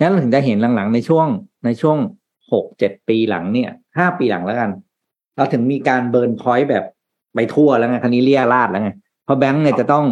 นั้นเราถึงจะเห็นหลังๆ ในช่วงในช่วงหกเจ็ดปีหลังเนี่ยห้าปีหลังแล้วกัน เราถึงมีการ burn point แบบไปทั่วแล้วไงคราวนี้เรี่ยราดแล้วไงเพราะแบงก์เนี่ยจะต้อง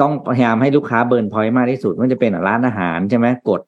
ต้องพยายามให้ลูกค้า burn point มากที่สุดไม่ว่าจะเป็นร้านอาหารใช่ไหมกด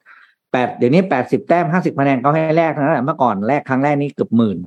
แปดเดี๋ยวนี้แปดสิบแต้มห้าสิบคะแนนเขาให้แลกนะเมื่อก่อนแลกครั้งแรกนี่เกือบหมื่น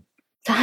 ใช่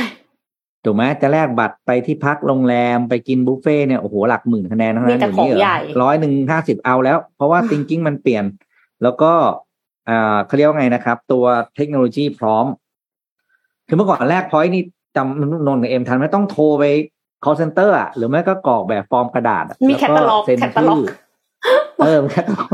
ถูกไหมจะแลกบัตรไปที่พักโรงแรมไปกินบุฟเฟ่ต์เนี่ยโอ้โหหลักหมื่นคะแนนทั้งมีนั้นแต่ของใหญ่ร้อยหนึ่งห้าสิบเอาแล้ว เพราะว่า thinking มันเปลี่ยน แล้วก็อ่าเขาเรียกว่าไงนะครับ ตัวเทคโนโลยีพร้อม คือเมื่อก่อนแลก point นี่จำนนกับเอ็มทันไหมต้องโทรไป call center อะหรือไม่ก็กรอกแบบฟอร์มกระดาษอะมีล้วแคตตาล็อกเซ็นแคตตาล็อกใช่เออแคตตาล็อก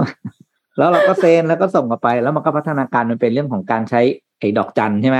แล้วเราก็เซ็นแล้วก็ส่งกลับไป แล้วมันก็พัฒนาการมันเป็นเรื่องของการใช้ไอ้ดอกจันใช่ไหม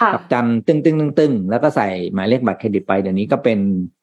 ค่ะกับจันตึงตึงตึงตึงแล้วก็ใส่หมายเลขบัตรเครดิตไปเดี๋ยวนี้ก็เป็น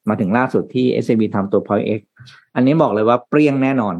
มาถึงล่าสุดที่ SCB ทำตัว Point X อันนี้บอกเลยว่าเปรี้ยงแน่นอน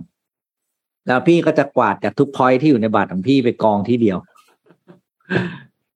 แล้วพี่ก็จะกวาดจากทุก point ที่อยู่ในบัตรของพี่ไปกองที่เดียว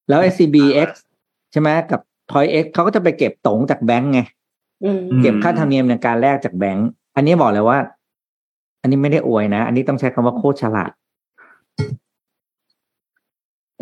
แล้ว SCB X ใช่ไหมกับ Point X เขาก็จะไปเก็บตงจากแบงก์ไงอืมเก็บค่าธรรมเนียมในการแลกจากแบงก์อันนี้บอกเลยว่า อันนี้ไม่ได้อวยนะ อันนี้ต้องใช้คำว่าโคตรฉลาด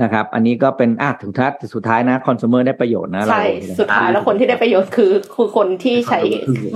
นะครับ อันนี้ก็เป็นอะถึงทัดสุดท้ายนะ คอน sumer ได้ประโยชน์นะเราใช่ สุดท้ายแล้วคนที่ได้ประโยชน์คือคือคนที่ใช้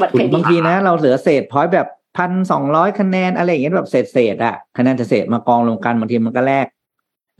บัตรเครดิบางตทีนะ เราเหลือเศษพอยต์แบบพันสองร้อยคะแนนอะไรอย่างเงี้ยแบบเศษเศษๆอะคะแนนเศษๆมากองรวมกันบางทีมันก็แลก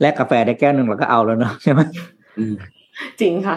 แลกกาแฟได้แก้วหนึ่งเราก็เอาแล้วเนาะใช่ไหมอืมจริงค่ะ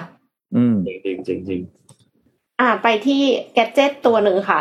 อืมจริงจริงจริงอ่าไปที่แกดเจ็ตตัวหนึ่งค่ะ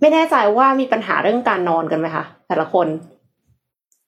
ไม่แน่ใจว่ามีปัญหาเรื่องการนอนกันไหมคะแต่ละคน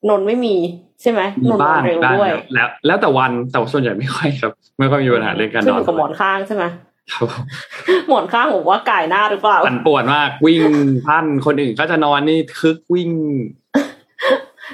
นอนไม่มีใช่ไหมมีนอนนบ้าองนเร็วบ้างด้วยแล้ว แล้วแต่วันแต่ส่วนใหญ่ไม่ค่อยครับ ไม่ค่อยมีปัญหาเรื่องการขึ้นนออนยู่กับหมอนข้างใช่ไหมครับผมหมอนข้างผมว่าก่ายหน้าหรือเปล่าปั่นป่วนมาก วิ่งพันคนอื่นก็จะนอนนี่คึกวิ่ง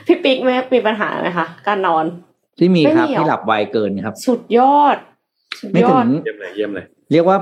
พี่ปิ๊กไหมมีปัญหาไหมคะการนอนที่มีครับไม่มีหรอที่หลับไวเกินครับ สุดยอดสุดไม่ยถึอดงเยี่ยมเลยเยี่ยมเลย เรียกว่า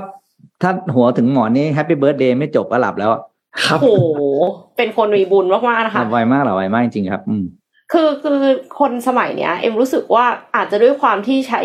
ถ้าหัวถึงหมอนนี่แฮปปี้เบิร์ดเดย์ไม่จบก็หลับแล้วอะ ครับโอ้โหเป็นคนมีบุญมากๆนะหลัคะบไวมากหลับไวมากจริงๆครับ อืมคือคือคนสมัยเนี้ย เอ็มรู้สึกว่าอาจจะด้วยความที่ใช้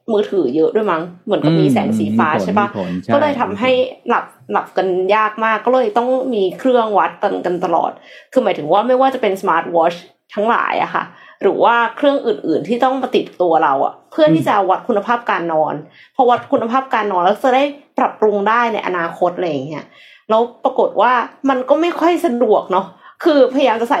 มือถือเยอะด้วยมั้งเหมือนกับมีแสงสีฟ้ามีผลใช่ปะมีผลใช่ก็เลยทำให้หลับหลับกันยากมากก็เลยต้องมีเครื่องวัดกันกันตลอด คือหมายถึงว่าไม่ว่าจะเป็นสมาร์ทวอชทั้งหลายอะค่ะ หรือว่าเครื่องอื่น ๆ ที่ต้องมาติดตัวเราอะเพื่อที่จะวัดคุณภาพการนอน พอวัดคุณภาพการนอนแล้วจะได้ปรับปรุงได้ในอนาคตอะไรอย่างเงี้ย แล้วปรากฏว่ามันก็ไม่ค่อยสะดวกเนาะคือพยายามจะใส่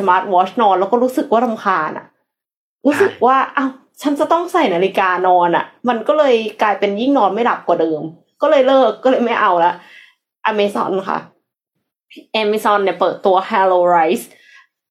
smart watch นอน แล้วก็รู้สึกว่ารำคาญอะรู้สึกว่าอ้าวฉันจะต้องใส่นาฬิกานอนอะมันก็เลยกลายเป็นยิ่งนอนไม่หลับกว่าเดิม ก็เลยเลิกก็เลยไม่เอาละอเมซอนค่ะอเมซอนเนี่ยเปิดตัว Halo Rise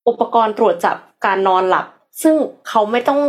อุปกรณ์ตรวจจับการนอนหลับ ซึ่งเขาไม่ต้อง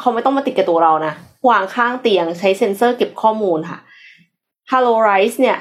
เขาไม่ต้องมาติดกับตัวเรานะวางข้างเตียงใช้เซ็นเซอร์เก็บข้อมูลค่ะ Hello Rise เนี่ย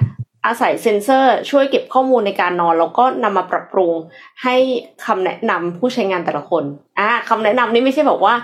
อาศัยเซ็นเซอร์ช่วยเก็บข้อมูลในการนอน แล้วก็นำมาปรับปรุงให้คำแนะนำผู้ใช้งานแต่ละคนอ่าคำแนะนำนี่ไม่ใช่แบบว่า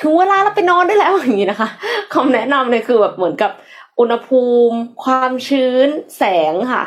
ถึงเวลาเราไปนอนได้แล้วอย่างนี้นะคะคำแนะนำเนี่ยคือแบบเหมือนกับอุณหภูมิ ความชื้น แสงค่ะ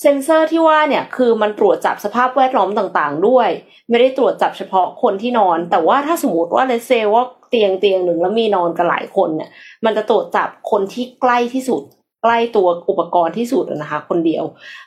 เซ็นเซอร์ที่ว่าเนี่ยคือมันตรวจจับสภาพแวดล้อมต่างๆ ด้วย ไม่ได้ตรวจจับเฉพาะคนที่นอน แต่ว่าถ้าสมมติว่าเลเซว่าเตียงเตียงหนึ่งแล้วมีนอนกันหลายคนเนี่ยมันจะตรวจจับคนที่ใกล้ที่สุด ใกล้ตัวอุปกรณ์ที่สุดนะคะ คนเดียว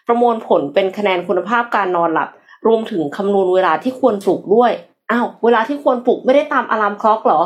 ประมวลผลเป็นคะแนนคุณภาพการนอนหลับ รวมถึงคำนวณเวลาที่ควรปลุกด้วยอ้าวเวลาที่ควรปลุกไม่ได้ตามอะลามคล็อกเหรอ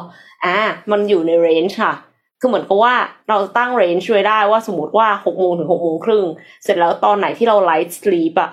อ่ามันอยู่ในเรนจ์ค่ะคือเหมือนกับว่าเราตั้งเรนจ์ไว้ได้ว่าสมมติว่าหกโมงถึงหกโมงครึ่งเสร็จแล้วตอนไหนที่เราไลท์สลีปอะ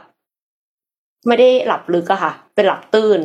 ไม่ได้หลับลึกอะค่ะ เป็นหลับตื่น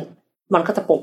มันก็จะปลุก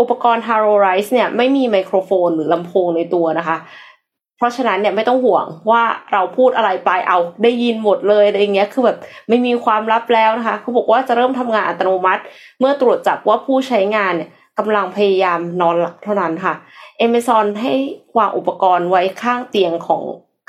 อุปกรณ์ Haro Rise เนี่ยไม่มีไมโครโฟนหรือลำโพงในตัวนะคะ เพราะฉะนั้นเนี่ยไม่ต้องห่วงว่าเราพูดอะไรไปเอาได้ยินหมดเลยอะไรเงี้ยคือแบบไม่มีความลับแล้วนะคะเขาบอกว่าจะเริ่มทำงานอัตโนมัติ เมื่อตรวจจับว่าผู้ใช้งานเนี่ยกำลังพยายามนอนหลับเท่านั้นค่ะ Amazon ให้วางอุปกรณ์ไว้ข้างเตียงของ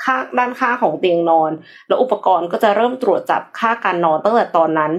ข้างด้านข้างของเตียงนอน แล้วอุปกรณ์ก็จะเริ่มตรวจจับค่าการนอนตั้งแต่ตอนนั้น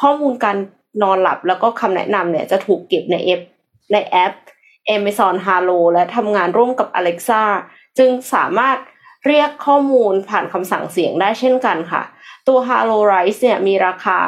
ข้อมูลการนอนหลับแล้วก็คำแนะนำเนี่ยจะถูกเก็บในแอปในแอป Amazon Halo และทำงานร่วมกับ Alexa จึงสามารถเรียกข้อมูลผ่านคำสั่งเสียงได้เช่นกันค่ะ ตัว Halo Rise เนี่ยมีราคา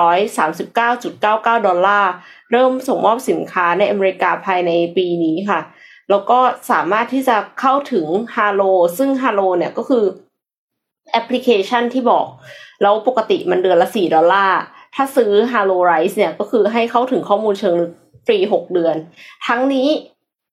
139.99 ดอลลาร์ เริ่มส่งมอบสินค้าในอเมริกาภายในปีนี้ค่ะ แล้วก็สามารถที่จะเข้าถึง Halo ซึ่ง Halo เนี่ยก็คือแอปพลิเคชันที่บอก แล้วปกติมันเดือนละ 4 ดอลลาร์ ถ้าซื้อ Halo Rise เนี่ยก็คือให้เข้าถึงข้อมูลเชิงลึกฟรี 6 เดือน ทั้งนี้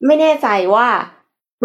ไม่แน่ใจว่า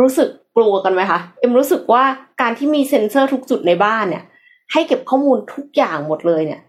รู้สึก กลัวกันไหมคะ เอ็มรู้สึกว่าการที่มีเซ็นเซอร์ทุกจุดในบ้านเนี่ย ให้เก็บข้อมูลทุกอย่างหมดเลยเนี่ย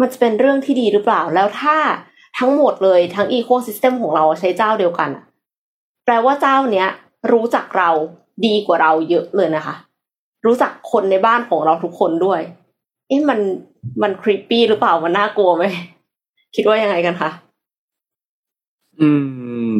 มันจะเป็นเรื่องที่ดีหรือเปล่า แล้วถ้าทั้งหมดเลยทั้ง ecosystem ของเราใช้เจ้าเดียวกัน แปลว่าเจ้าเนี้ยรู้จักเราดีกว่าเราเยอะเลยนะคะ รู้จักคนในบ้านของเราทุกคนด้วย เอ๊ะมันมันครีปปี้หรือเปล่ามันน่ากลัวไหมคิดว่ายังไงกันคะอืม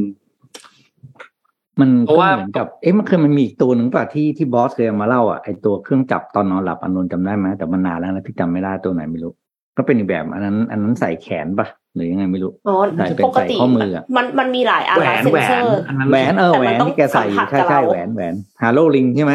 มันเพราะว่าก็เหมือนกับเอ๊ะมันเคยมันมีอีกตัวหนึ่งป่ะที่ที่บอสเคยเอามาเล่าอะไอตัวเครื่องจับตอนนอนหลับอันนนท์จำได้ไหมแต่มันนานแล้วนะพี่จำไม่ได้ตัวไหนไม่รู้ ก็เป็นอีกแบบอันนั้น อันนั้นใส่แขนป่ะหรือยังไงไม่รู้อ๋อใส่เป็นปกติใส่ข้อมืออะมันมันมีหลายอันแหวนะนเซ็แหนวเซอนร์อันนั้นแหวนเออแต่แหวมันนต้องที่แกใส่อยู่สัมผัใช่สกับใช่เราแหวนแหวนฮาโลลิงใช่ไหม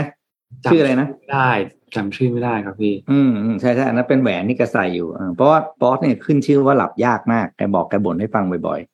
ชื่ออะไรนะไม่ได้จำชื่อไม่ได้ครับพี่อืมอืมใช่ใช่อันนั้นเป็นแหวนที่แกใส่อยู่เออเพราะว่าบอสเนี่ยขึ้นชื่อว่าหลับยากมากแกบอกแกบ่นให้ฟังบ่อยๆ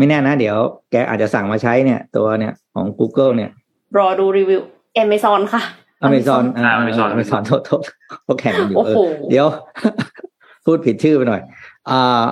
ไม่แน่นะ เดี๋ยวแกอาจจะสั่งมาใช้เนี่ย ตัวเนี่ยของ Google เนี่ย รอดูรีวิว Amazon ค่ะอเมซอนอ่า Amazon อเมซอนโทษโทษเขาแข่งกันอยู่โอ้เอโหอเดี๋ยว พูดผิดชื่อไปหน่อยอ่า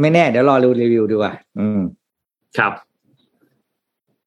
ไม่แน่เดี๋ยวรอดูรีวิวดีกว่าอืม ครับ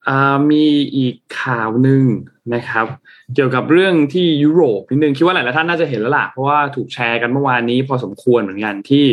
อ่ามีอีกข่าวหนึ่งนะครับ เกี่ยวกับเรื่องที่ยุโรปนิดนึงคิดว่าหลายๆท่านน่าจะเห็นแล้วล่ะเพราะว่าถูกแชร์กันเมื่อวานนี้พอสมควรเหมือนกันที่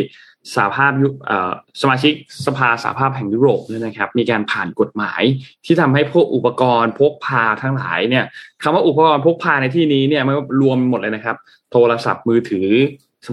สหภาพยุเอ่อสมาชิกสภาสหภาพแห่งยุโรปเนี่ยนะครับ มีการผ่านกฎหมายที่ทำให้พวกอุปกรณ์พกพาทั้งหลายเนี่ยคำว่าอุปกรณ์พกพาในที่นี้เนี่ยมันรวมหมดเลยนะครับ โทรศัพท์มือถือ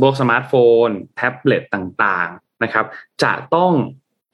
พวกสมาร์ทโฟน แท็บเล็ตต่างๆนะครับ จะต้อง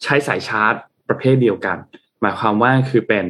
ใช้สายชาร์จประเภทเดียวกัน หมายความว่าคือเป็น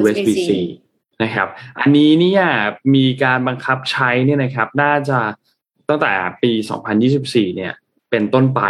USB-C นะครับ อันนี้เนี่ยมีการบังคับใช้เนี่ยนะครับ น่าจะตั้งแต่ปี 2024 เนี่ย เป็นต้นไป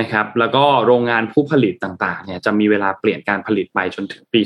นะครับ แล้วก็โรงงานผู้ผลิตต่างๆเนี่ยจะมีเวลาเปลี่ยนการผลิตไปจนถึงปี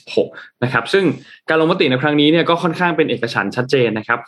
2026 นะครับ ซึ่งการลงมติในครั้งนี้เนี่ยก็ค่อนข้างเป็นเอกฉันชัดเจนนะครับ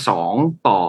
602 ต่อ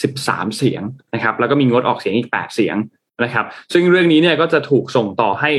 13 เสียงนะครับ แล้วก็มีงดออกเสียงอีก 8 เสียงนะครับ ซึ่งเรื่องนี้เนี่ยก็จะถูกส่งต่อให้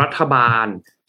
รัฐบาล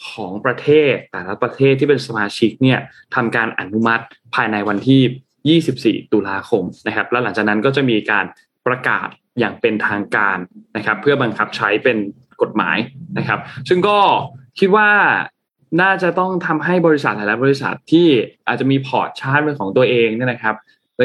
ของประเทศแต่ละประเทศที่เป็นสมาชิกเนี่ยทำการอนุมัติภายในวันที่ 24 ตุลาคมนะครับ แล้วหลังจากนั้นก็จะมีการประกาศ อย่างเป็นทางการนะครับ เพื่อบังคับใช้เป็นกฎหมายนะครับ ซึ่งก็คิดว่าน่าจะต้องทำให้บริษัทหลายบริษัทที่อาจจะมี port ชาร์จเป็นของตัวเองเนี่ยนะครับ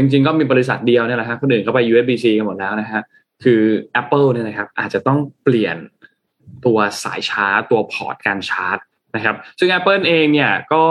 จริงๆก็มีบริษัทเดียวเนี่ยแหละฮะคนอื่นก็ไป USB-C กันหมดแล้วนะฮะคือ Apple เนี่ยนะครับอาจจะต้องเปลี่ยนตัวสายชาร์จตัว port การชาร์จนะครับ ซึ่ง Apple เองเนี่ยก็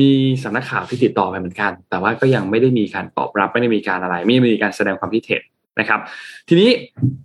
มีสำนักข่าวที่ติดต่อไปเหมือนกัน แต่ว่าก็ยังไม่ได้มีการตอบรับไม่ได้มีการอะไร ไม่ได้มีการแสดงความคิดเห็น นะครับ ทีนี้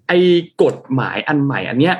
ไอ้กฎหมายอันใหม่อันเนี้ย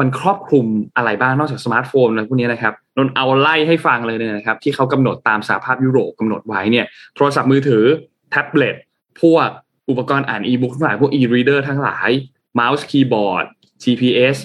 มันครอบคลุมอะไรบ้างนอกจากสมาร์ทโฟนอะไรพวกนี้นะครับนนเอาไล่ให้ฟังเลยเนี่ยนะครับ ที่เขากำหนดตามสหภาพยุโรปกำหนดไว้เนี่ย โทรศัพท์มือถือ แท็บเล็ตพวกอุปกรณ์อ่านอีบุ๊กทั้งหลายพวก e-reader ทั้งหลายเมาส์คีย์บอร์ด GPS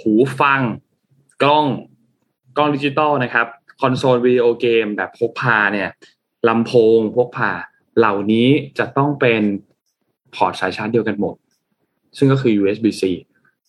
หูฟัง กล้องกล้องดิจิตอลนะครับคอนโซลวิดีโอเกมแบบพกพาเนี่ยลำโพงพกพาเหล่านี้จะต้องเป็น พอร์ตสายชาร์จเดียวกันหมด ซึ่งก็คือ USB-C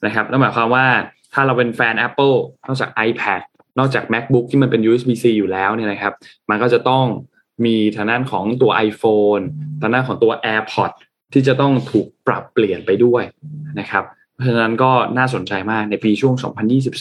นะครับนั่นหมายความว่าถ้าเราเป็นแฟน Apple นอกจาก iPad นอกจาก MacBook ที่มันเป็น USB-C อยู่แล้วเนี่ยนะครับ มันก็จะต้องมีทางด้านของตัว iPhone ทางด้านของตัว AirPods ที่จะต้องถูกปรับเปลี่ยนไปด้วยนะครับ เพราะฉะนั้นก็น่าสนใจมากในปีช่วง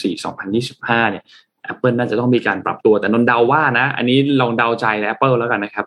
2024-2025 เนี่ย Apple น่าจะต้องมีการปรับตัวแต่นนเดาว่านะ อันนี้ลองเดาใจ Apple แล้วกันนะครับ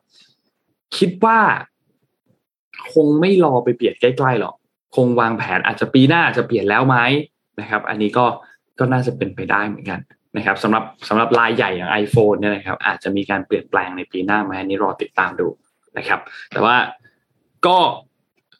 คิดว่า คงไม่รอไปเปลี่ยนใกล้ๆหรอกคงวางแผนอาจจะปีหน้าจะเปลี่ยนแล้วไหมนะครับ อันนี้ก็ก็น่าจะเป็นไปได้เหมือนกันนะครับสำหรับสำหรับรายใหญ่อย่าง iPhone เนี่ยนะครับ อาจจะมีการเปลี่ยนแปลงในปีหน้าไหมอันนี้รอติดตามดูนะครับ แต่ว่าก็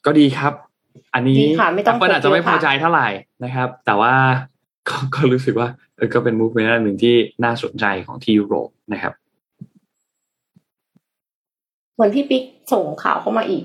ก็ดีครับ อันนี้ดีค่ะไม่ต้อง Apple อาจจะไม่พอใจเท่าไหร่นะครับ แต่ว่าก็ก็รู้สึกว่าเออก็เป็น movement หนึ่งที่น่าสนใจของที่ยุโรปนะครับเหมือนพี่ปิ๊กส่งข่าวเข้ามาอีก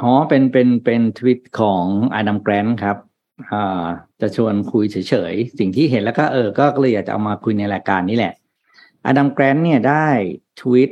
อ๋อเป็นเป็นเป็นทวิตของ Adam Grant ครับอ่าจะชวนคุยเฉยๆ สิ่งที่เห็นแล้วก็เออ ก็เลยอยากจะเอามาคุยในรายการนี้แหละ Adam Grant เนี่ยได้ทวิต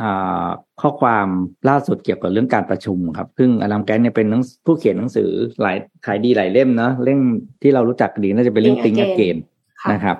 อ่าข้อความล่าสุดเกี่ยวกับเรื่องการประชุมครับ ซึ่ง Adam Grant เนี่ยเป็นผู้เขียนหนังสือหลายขายดีหลายเล่มเนาะเล่มที่เรารู้จักดีน่าจะเป็นเรื่อง Think Think Again Again ค่ะนะครับ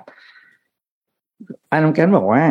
อดัมแกรนบอกว่า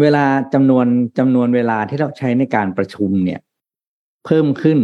เวลาจำนวนจำนวนเวลาที่เราใช้ในการประชุมเนี่ย เพิ่มขึ้น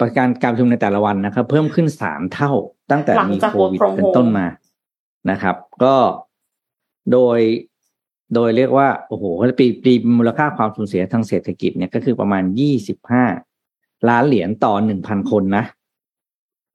ประการการประชุมในแต่ละวันนะครับ เพิ่มขึ้นสามเท่าตั้งแต่หลังมีจากโควิด work from เป็นต้น home มานะครับ ก็โดยโดยเรียกว่าโอ้โหปีปีมูลค่าความสูญเสียทางเศรษฐกิจเนี่ยก็คือประมาณยี่สิบห้าล้านเหรียญต่อหนึ่งพันคนนะ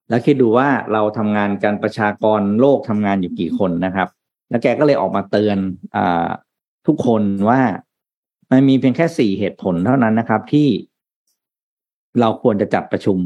แล้วคิดดูว่าเราทำงานกันประชากรโลกทำงานอยู่กี่คนนะครับ แล้วแกก็เลยออกมาเตือนอ่าทุกคนว่ามันมีเพียงแค่สี่เหตุผลเท่านั้นนะครับ ที่ เราควรจะจัดประชุม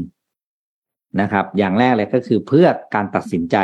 นะครับ อย่างแรกเลยก็คือเพื่อการตัดสินใจ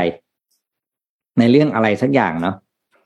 ในเรื่องอะไรสักอย่างเนาะ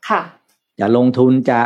ค่ะ จะลงทุนจะ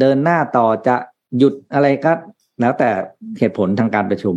เดินหน้าต่อจะหยุดอะไรก็ แล้วแต่เหตุผลทางการประชุม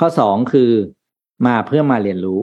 ข้อสองคือมาเพื่อมาเรียนรู้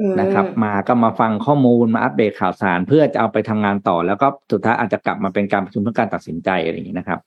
อืมนะครับ มาก็มาฟังข้อมูลมาอัปเดตข่าวสาร เพื่อจะเอาไปทำงานต่อ แล้วก็สุดท้ายอาจจะกลับมาเป็นการประชุมเพื่อการตัดสินใจอะไรอย่างนี้นะครับ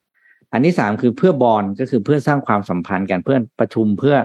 อันที่สามคือเพื่อบอลก็คือเพื่อสร้างความสัมพันธ์กันเพื่อประชุมเพื่อ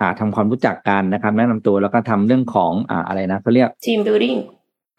อ่าทำความรู้จักกันนะครับ แนะนำตัวแล้วก็ทำเรื่องของอ่าอะไรนะเขาเรียกทีม building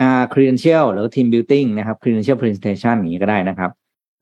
อ่า credential หรือ team building นะครับ credential presentation อย่างนี้ก็ได้นะครับ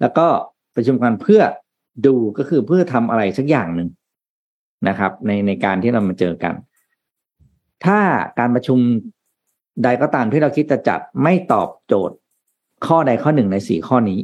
แล้วก็ประชุมกันเพื่อดูก็คือเพื่อทำอะไรสักอย่างหนึ่งนะครับ ในในการที่เรามาเจอกัน ถ้าการประชุมใดก็ตามที่เราคิดจะจัดไม่ตอบโจทย์ข้อใดข้อหนึ่งในสี่ข้อนี้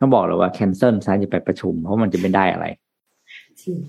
ต้องบอกเลยว่า cancel ซะจะไปประชุม เพราะมันจะไม่ได้อะไร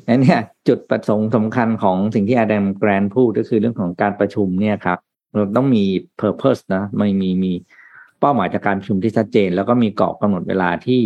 นั่นเนี่ยจุดประสงค์สำคัญของสิ่งที่อาดัมแกรนพูดก็คือเรื่องของการประชุมเนี่ยครับ เราต้องมี purpose นะไม่มีมีเป้าหมายจากการประชุมที่ชัดเจน แล้วก็มีกรอบกำหนดเวลาที่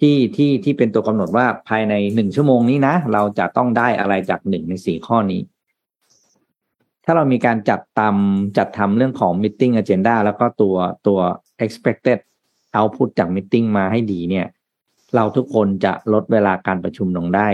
ที่ที่ที่เป็นตัวกำหนดว่าภายในหนึ่งชั่วโมงนี้นะ เราจะต้องได้อะไรจากหนึ่งในสี่ข้อนี้ ถ้าเรามีการจัดตามจัดทำเรื่องของ meeting agenda แล้วก็ตัวตัว expected output จาก meeting มาให้ดีเนี่ย เราทุกคนจะลดเวลาการประชุมลงได้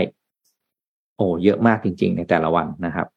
โอ้เยอะมากจริง ๆ ในแต่ละวันนะครับ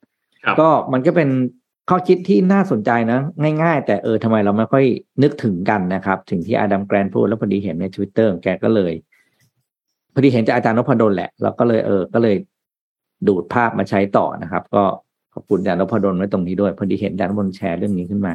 ครับก็มันก็เป็นข้อคิดที่น่าสนใจนะ ง่ายๆ แต่เออทำไมเราไม่ค่อยนึกถึงกันนะครับถึงที่อาดัมแกรนพูดแล้วพอดีเห็นในทวิตเตอร์แกก็เลยพอดีเห็นจากอาจารย์นพดลแหละเราก็เลยเออ ก็เลยดูดภาพมาใช้ต่อนะครับ ก็ขอบคุณอาจารย์นพดลไว้ตรงนี้ด้วย พอดีเห็นอาจารย์นพดลแชร์เรื่องนี้ขึ้นมา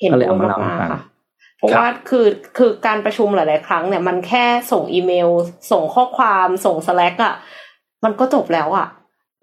เห็นก็เลยด้วเอายมาเล่าให้มากฟังๆค่ะ เพราะว่าคือคือการประชุมหลาย ๆ ครั้งเนี่ยมันแค่ส่งอีเมล ส่งข้อความส่ง Slack อะมันก็จบแล้วอะ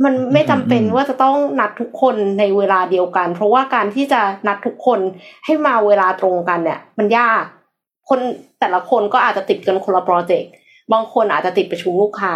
มันไม่จำเป็นอืมว่าจะต้องนัดทุกคนในเวลาเดียวกัน เพราะว่าการที่จะนัดทุกคนให้มาเวลาตรงกันเนี่ย มันยาก คนแต่ละคนก็อาจจะติดกันคนละโปรเจกต์บางคนอาจจะติดประชุมลูกค้า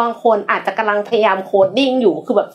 บางคนอาจจะกำลังพยายาม coding อยู่คือแบบ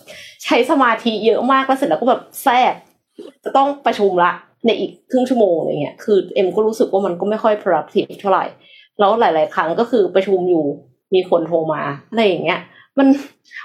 ใช้สมาธิเยอะมากแล้วเสร็จแล้วก็แบบแทรกจะต้องประชุมละ ในอีกครึ่งชั่วโมงอะไรเงี้ยคือเอ็มก็รู้สึกว่ามันก็ไม่ค่อย productive เท่าไหร่ แล้วหลาย ๆ ครั้งก็คือประชุมอยู่มีคนโทรมาอะไรอย่างเงี้ย มัน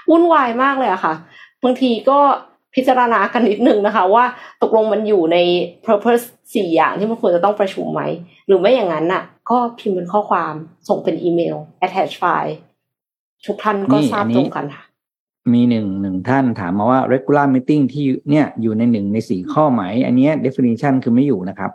วุ่นวายมากเลยอะค่ะบางทีก็พิจารณากันนิดนึงนะคะ ว่าตกลงมันอยู่ใน purpose สี่อย่างที่มันควรจะต้องประชุมไหม หรือไม่อย่างนั้นน่ะ ก็พิมพ์เป็นข้อความส่งเป็นอีเมล attach file ทุกท่านก็ทราบตรงกันค่ะ มีหนึ่งหนึ่งท่านถามมาว่า regular meeting ที่เนี่ยอยู่ในหนึ่งในสี่ข้อไหม อันเนี้ย definition คือไม่อยู่นะครับ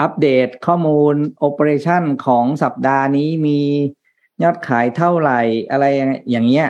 อัปเดตข้อมูล operation ของสัปดาห์นี้มียอดขายเท่าไหร่อะไรอย่างเงี้ย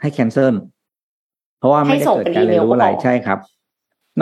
ให้ cancel เพราะว่าไม่ได้เกิดการเรียนรู้อะไรใช่ครับ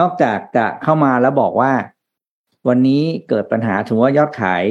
นอกจากจะเข้ามาแล้วบอกว่า วันนี้เกิดปัญหาถึงว่ายอดขาย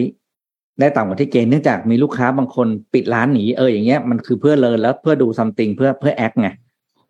ได้ต่ำกว่าที่เกณฑ์เนื่องจากมีลูกค้าบางคนปิดร้านหนีเอออย่างเงี้ยมันคือเพื่อ learn แล้วเพื่อ do something เพื่อเพื่อ act ไง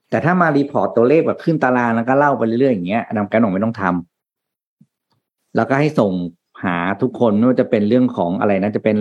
แต่ถ้ามา report ตัวเลขแบบขึ้นตารางแล้วก็เล่าไปเรื่อยๆอย่างเงี้ยนำการหนงไม่ต้องทำแล้วก็ให้ส่งหาทุกคนไม่ว่าจะเป็นเรื่องของอะไรนะจะเป็น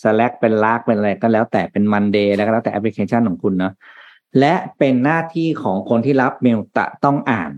Slack เป็น l a กเป็นอะไรก็แล้วแต่เป็น Monday แล้วก็แล้วแต่แอปพลิเคชันของคุณเนาะและเป็นหน้าที่ของคนที่รับเมลตะต้องอ่าน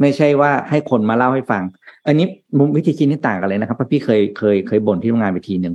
ไม่ใช่ว่าให้คนมาเล่าให้ฟัง อันนี้มุมวิธีคิดนี่ต่างกันเลยนะครับเพราะพี่เคยเคยเคยบ่นที่ทำงานไปทีหนึ่ง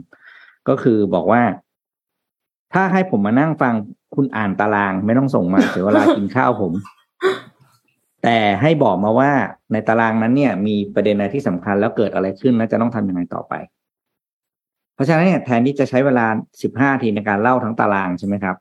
ก็คือบอกว่า ถ้าให้ผมมานั่งฟังคุณอ่านตาราง ไม่ต้องส่งมาเสียเวลากินข้าวผม แต่ให้บอกมาว่าในตารางนั้นเนี่ย มีประเด็นอะไรที่สำคัญแล้วเกิดอะไรขึ้นแล้วจะต้องทำยังไงต่อไป เพราะฉะนั้นเนี่ยแทนที่จะใช้เวลาสิบห้าทีในการเล่าทั้งตารางใช่ไหมครับ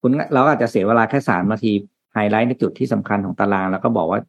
คุณเราอาจจะเสียเวลาแค่สามนาทีไฮไลท์ในจุดที่สำคัญของตาราง แล้วก็บอกว่า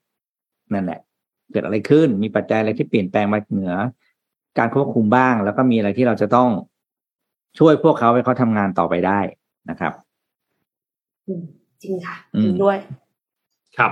นั่นแหละ เกิดอะไรขึ้น มีปัจจัยอะไรที่เปลี่ยนแปลงมาเหนือ การควบคุมบ้าง แล้วก็มีอะไรที่เราจะต้องช่วยพวกเขาให้เขาทำงานต่อไปได้นะครับจริงค่ะจริงด้วย ครับ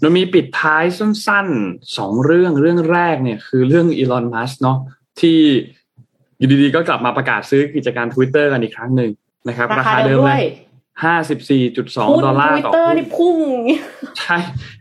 เรามีปิดท้ายสั้นๆสองเรื่องเรื่องแรกเนี่ย คือเรื่องอีลอนมัสก์เนาะที่อยู่ดีๆก็กลับมาประกาศซื้อกิจการ Twitter กันอีกครั้งหนึ่งนะครับ ราคาเดิมเลยห้าสิบสี่จุดสองดอลลาร์ต่อหุ้นนี่พุ่งใช่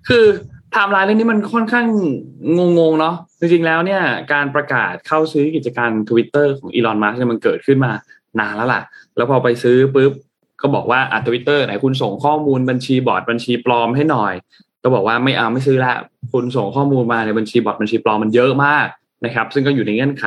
คือไทม์ไลน์เรื่องนี้มันค่อนข้างงงๆเนาะจริงๆแล้วเนี่ยการประกาศเข้าซื้อกิจการ Twitter ของอีลอนมัสก์เนี่ยมันเกิดขึ้นมานานแล้วล่ะ แล้วพอไปซื้อปุ๊บก็บอกว่าอะทวิตเตอร์ไหนคุณส่งข้อมูลบัญชี bot บัญชีปลอมให้หน่อย ก็บอกว่าไม่เอาไม่ซื้อละคุณส่งข้อมูลมาในบัญชี bot บัญชีปลอมมันเยอะมากนะครับซึ่งก็อยู่ในเงื่อนไข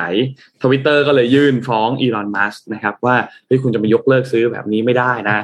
ทวิตเตอร์ก็เลยยื่นฟ้องอีลอนมัสก์นะครับว่าเฮ้ยคุณจะมายกเลิกซื้อแบบนี้ไม่ได้นะ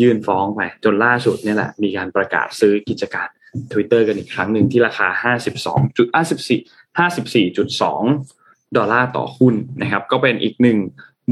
ยื่นฟ้องไปจนล่าสุดเนี่ยแหละมีการประกาศซื้อกิจการ Twitter กันอีกครั้งหนึ่งที่ราคา 52จุด54 54.2 ดอลลาร์ต่อหุ้นนะครับ ก็เป็นอีกหนึ่ง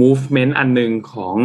movement อันหนึ่งของ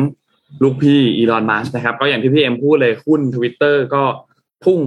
ลูกพี่อีลอนมัสนะครับ ก็อย่างที่พี่เอ็มพูดเลยหุ้นทวิตเตอร์ก็พุ่ง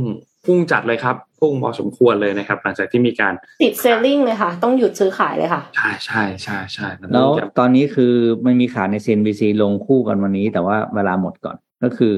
พุ่งจัดเลยครับ พุ่งพอสมควรเลยนะครับ หลังจากที่มีการติดเซลลิงเลยค่ะ ต้องหยุดซื้อขายเลยค่ะ ใช่ใช่ใช่ใช่แล้วตอนนี้คือมันมีข่าวใน CNBC ลงคู่กันวันนี้ แต่ว่าเวลาหมดก่อนก็คือ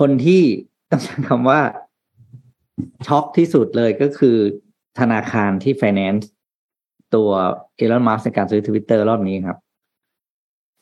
คนที่ต้องใช้คำว่า ช็อกที่สุดเลยก็คือธนาคารที่ finance ตัวอีลอนมัสในการซื้อทวิตเตอร์รอบนี้ครับ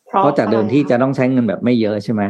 เพราะจากเดิมที่จะต้องใช้เงินแบบไม่เยอะใช่ไหม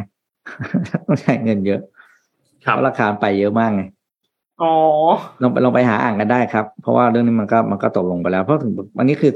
ต้องใช้เงินเยอะเพราะราคาไปเยอะมากไงอ๋อลองไปลองไปหาอ่านกันได้ครับ เพราะว่าเรื่องนี้มันก็มันก็ตกลงไปแล้ว เพราะถึงวันนี้คือ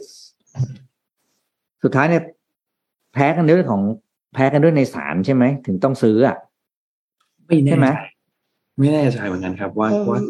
สุดท้ายเนี่ย แพ้กันด้วยของแพ้กันด้วยในศาลใช่ไหม ถึงต้องซื้ออะไม่แน่ใจ ไม่แน่ใจเหมือนกันครับว่าว่า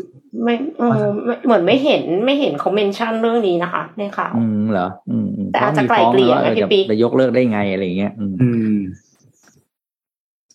ไม่เออเหมือนไม่เห็นไม่เห็นเขาเมนชั่นเรื่องนี้นะคะในข่าวอืมเหรอ อืมแต่อาจจะไกลเกลี่ยนะพี่ปิ๊กจะยกเลิกได้ไงอะไรเงี้ย อืม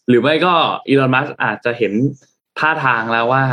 หรือไม่ก็อีลอนมัสอาจจะเห็นท่าทางแล้วว่า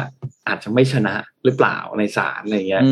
อาจจะไม่ชนะหรือเปล่าในศาลอะไรเงี้ย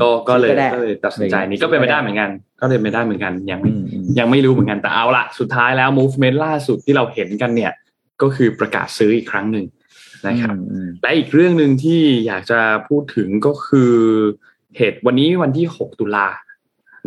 ก็ก็เลยก็เลยตัดสินใจนี้ก็เป็นไปได้เหมือนกัน ก็เลยไม่ได้เหมือนกัน ยังยังไม่รู้เหมือนกันแต่เอาละสุดท้ายแล้ว movement ล่าสุดที่เราเห็นกันเนี่ย ก็คือประกาศซื้ออีกครั้งหนึ่ง นะครับและอีกเรื่องหนึ่งที่อยากจะพูดถึงก็คือเหตุวันนี้วันที่ 6 ตุลา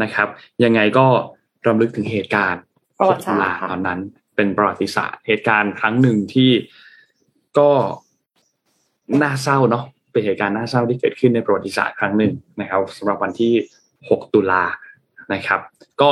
นะครับ ยังไงก็รำลึกถึงเหตุการณ์6ตุลาตอนนั้นเป็นประวัติศาสตร์ เหตุการณ์ครั้งหนึ่งที่ก็น่าเศร้าเนาะเป็นเหตุการณ์น่าเศร้าที่เกิดขึ้นในประวัติศาสตร์ครั้งหนึ่งนะครับสำหรับวันที่ 6 ตุลานะครับ ก็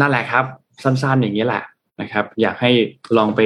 นั่นแหละครับ สั้นๆอย่างนี้แหละนะครับ อยากให้ลองไป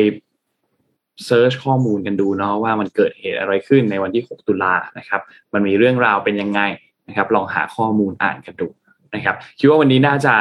search ข้อมูลกันดูเนาะว่ามันเกิดเหตุอะไรขึ้นในวันที่ 6 ตุลานะครับ มันมีเรื่องราวเป็นยังไงนะครับ ลองหาข้อมูลอ่านกันดูนะครับคิดว่าวันนี้น่าจะ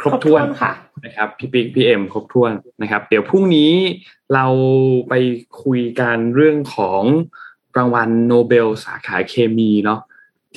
ครบถ้วนค่ะนะครับพี่ปิ๊กพี่เอ็มครบถ้วนนะครับ เดี๋ยวพรุ่งนี้เราไปคุยกันเรื่องของรางวัลโนเบลสาขาเคมีเนาะ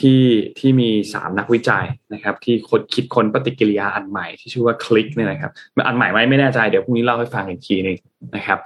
ที่ที่มีสามนักวิจัยนะครับ ที่คนคิดค้นปฏิกิริยาอันใหม่ที่ชื่อว่าคลิกเนี่ยนะครับอันใหม่ไหมไม่แน่ใจเดี๋ยวพรุ่งนี้เล่าให้ฟังอีกทีหนึ่งนะครับ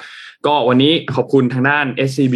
ก็วันนี้ขอบคุณทางด้าน SCB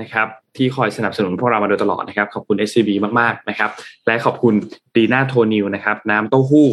นะครับที่คอยสนับสนุนพวกเรามาโดยตลอดนะครับ ขอบคุณ SCB มากๆนะครับ และขอบคุณดีน่าโทนิวนะครับ น้ำเต้าหู้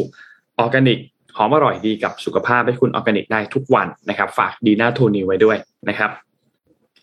ออร์แกนิกหอมอร่อยดีกับสุขภาพให้คุณออร์แกนิกได้ทุกวันนะครับ ฝากดีน่าโทนิวไว้ด้วยนะครับ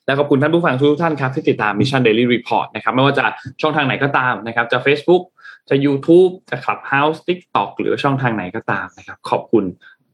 และขอบคุณท่านผู้ฟังทุกท่านครับที่ติดตาม Mission Daily Report นะครับไม่ว่าจะช่องทางไหนก็ตามนะครับจะ Facebook จะ YouTube จะ Clubhouse TikTok หรือช่องทางไหนก็ตามนะครับขอบคุณ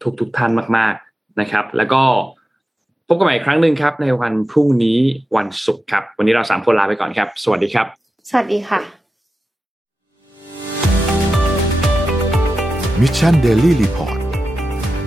ทุกทุกๆท่านมากๆนะครับ แล้วก็พบกันใหม่อีกครั้งหนึ่งครับในวันพรุ่งนี้วันศุกร์ครับ วันนี้เราสามคนลาไปก่อนครับ สวัสดีครับ สวัสดีค่ะ Mission Daily Report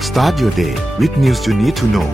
start your day with news you need to know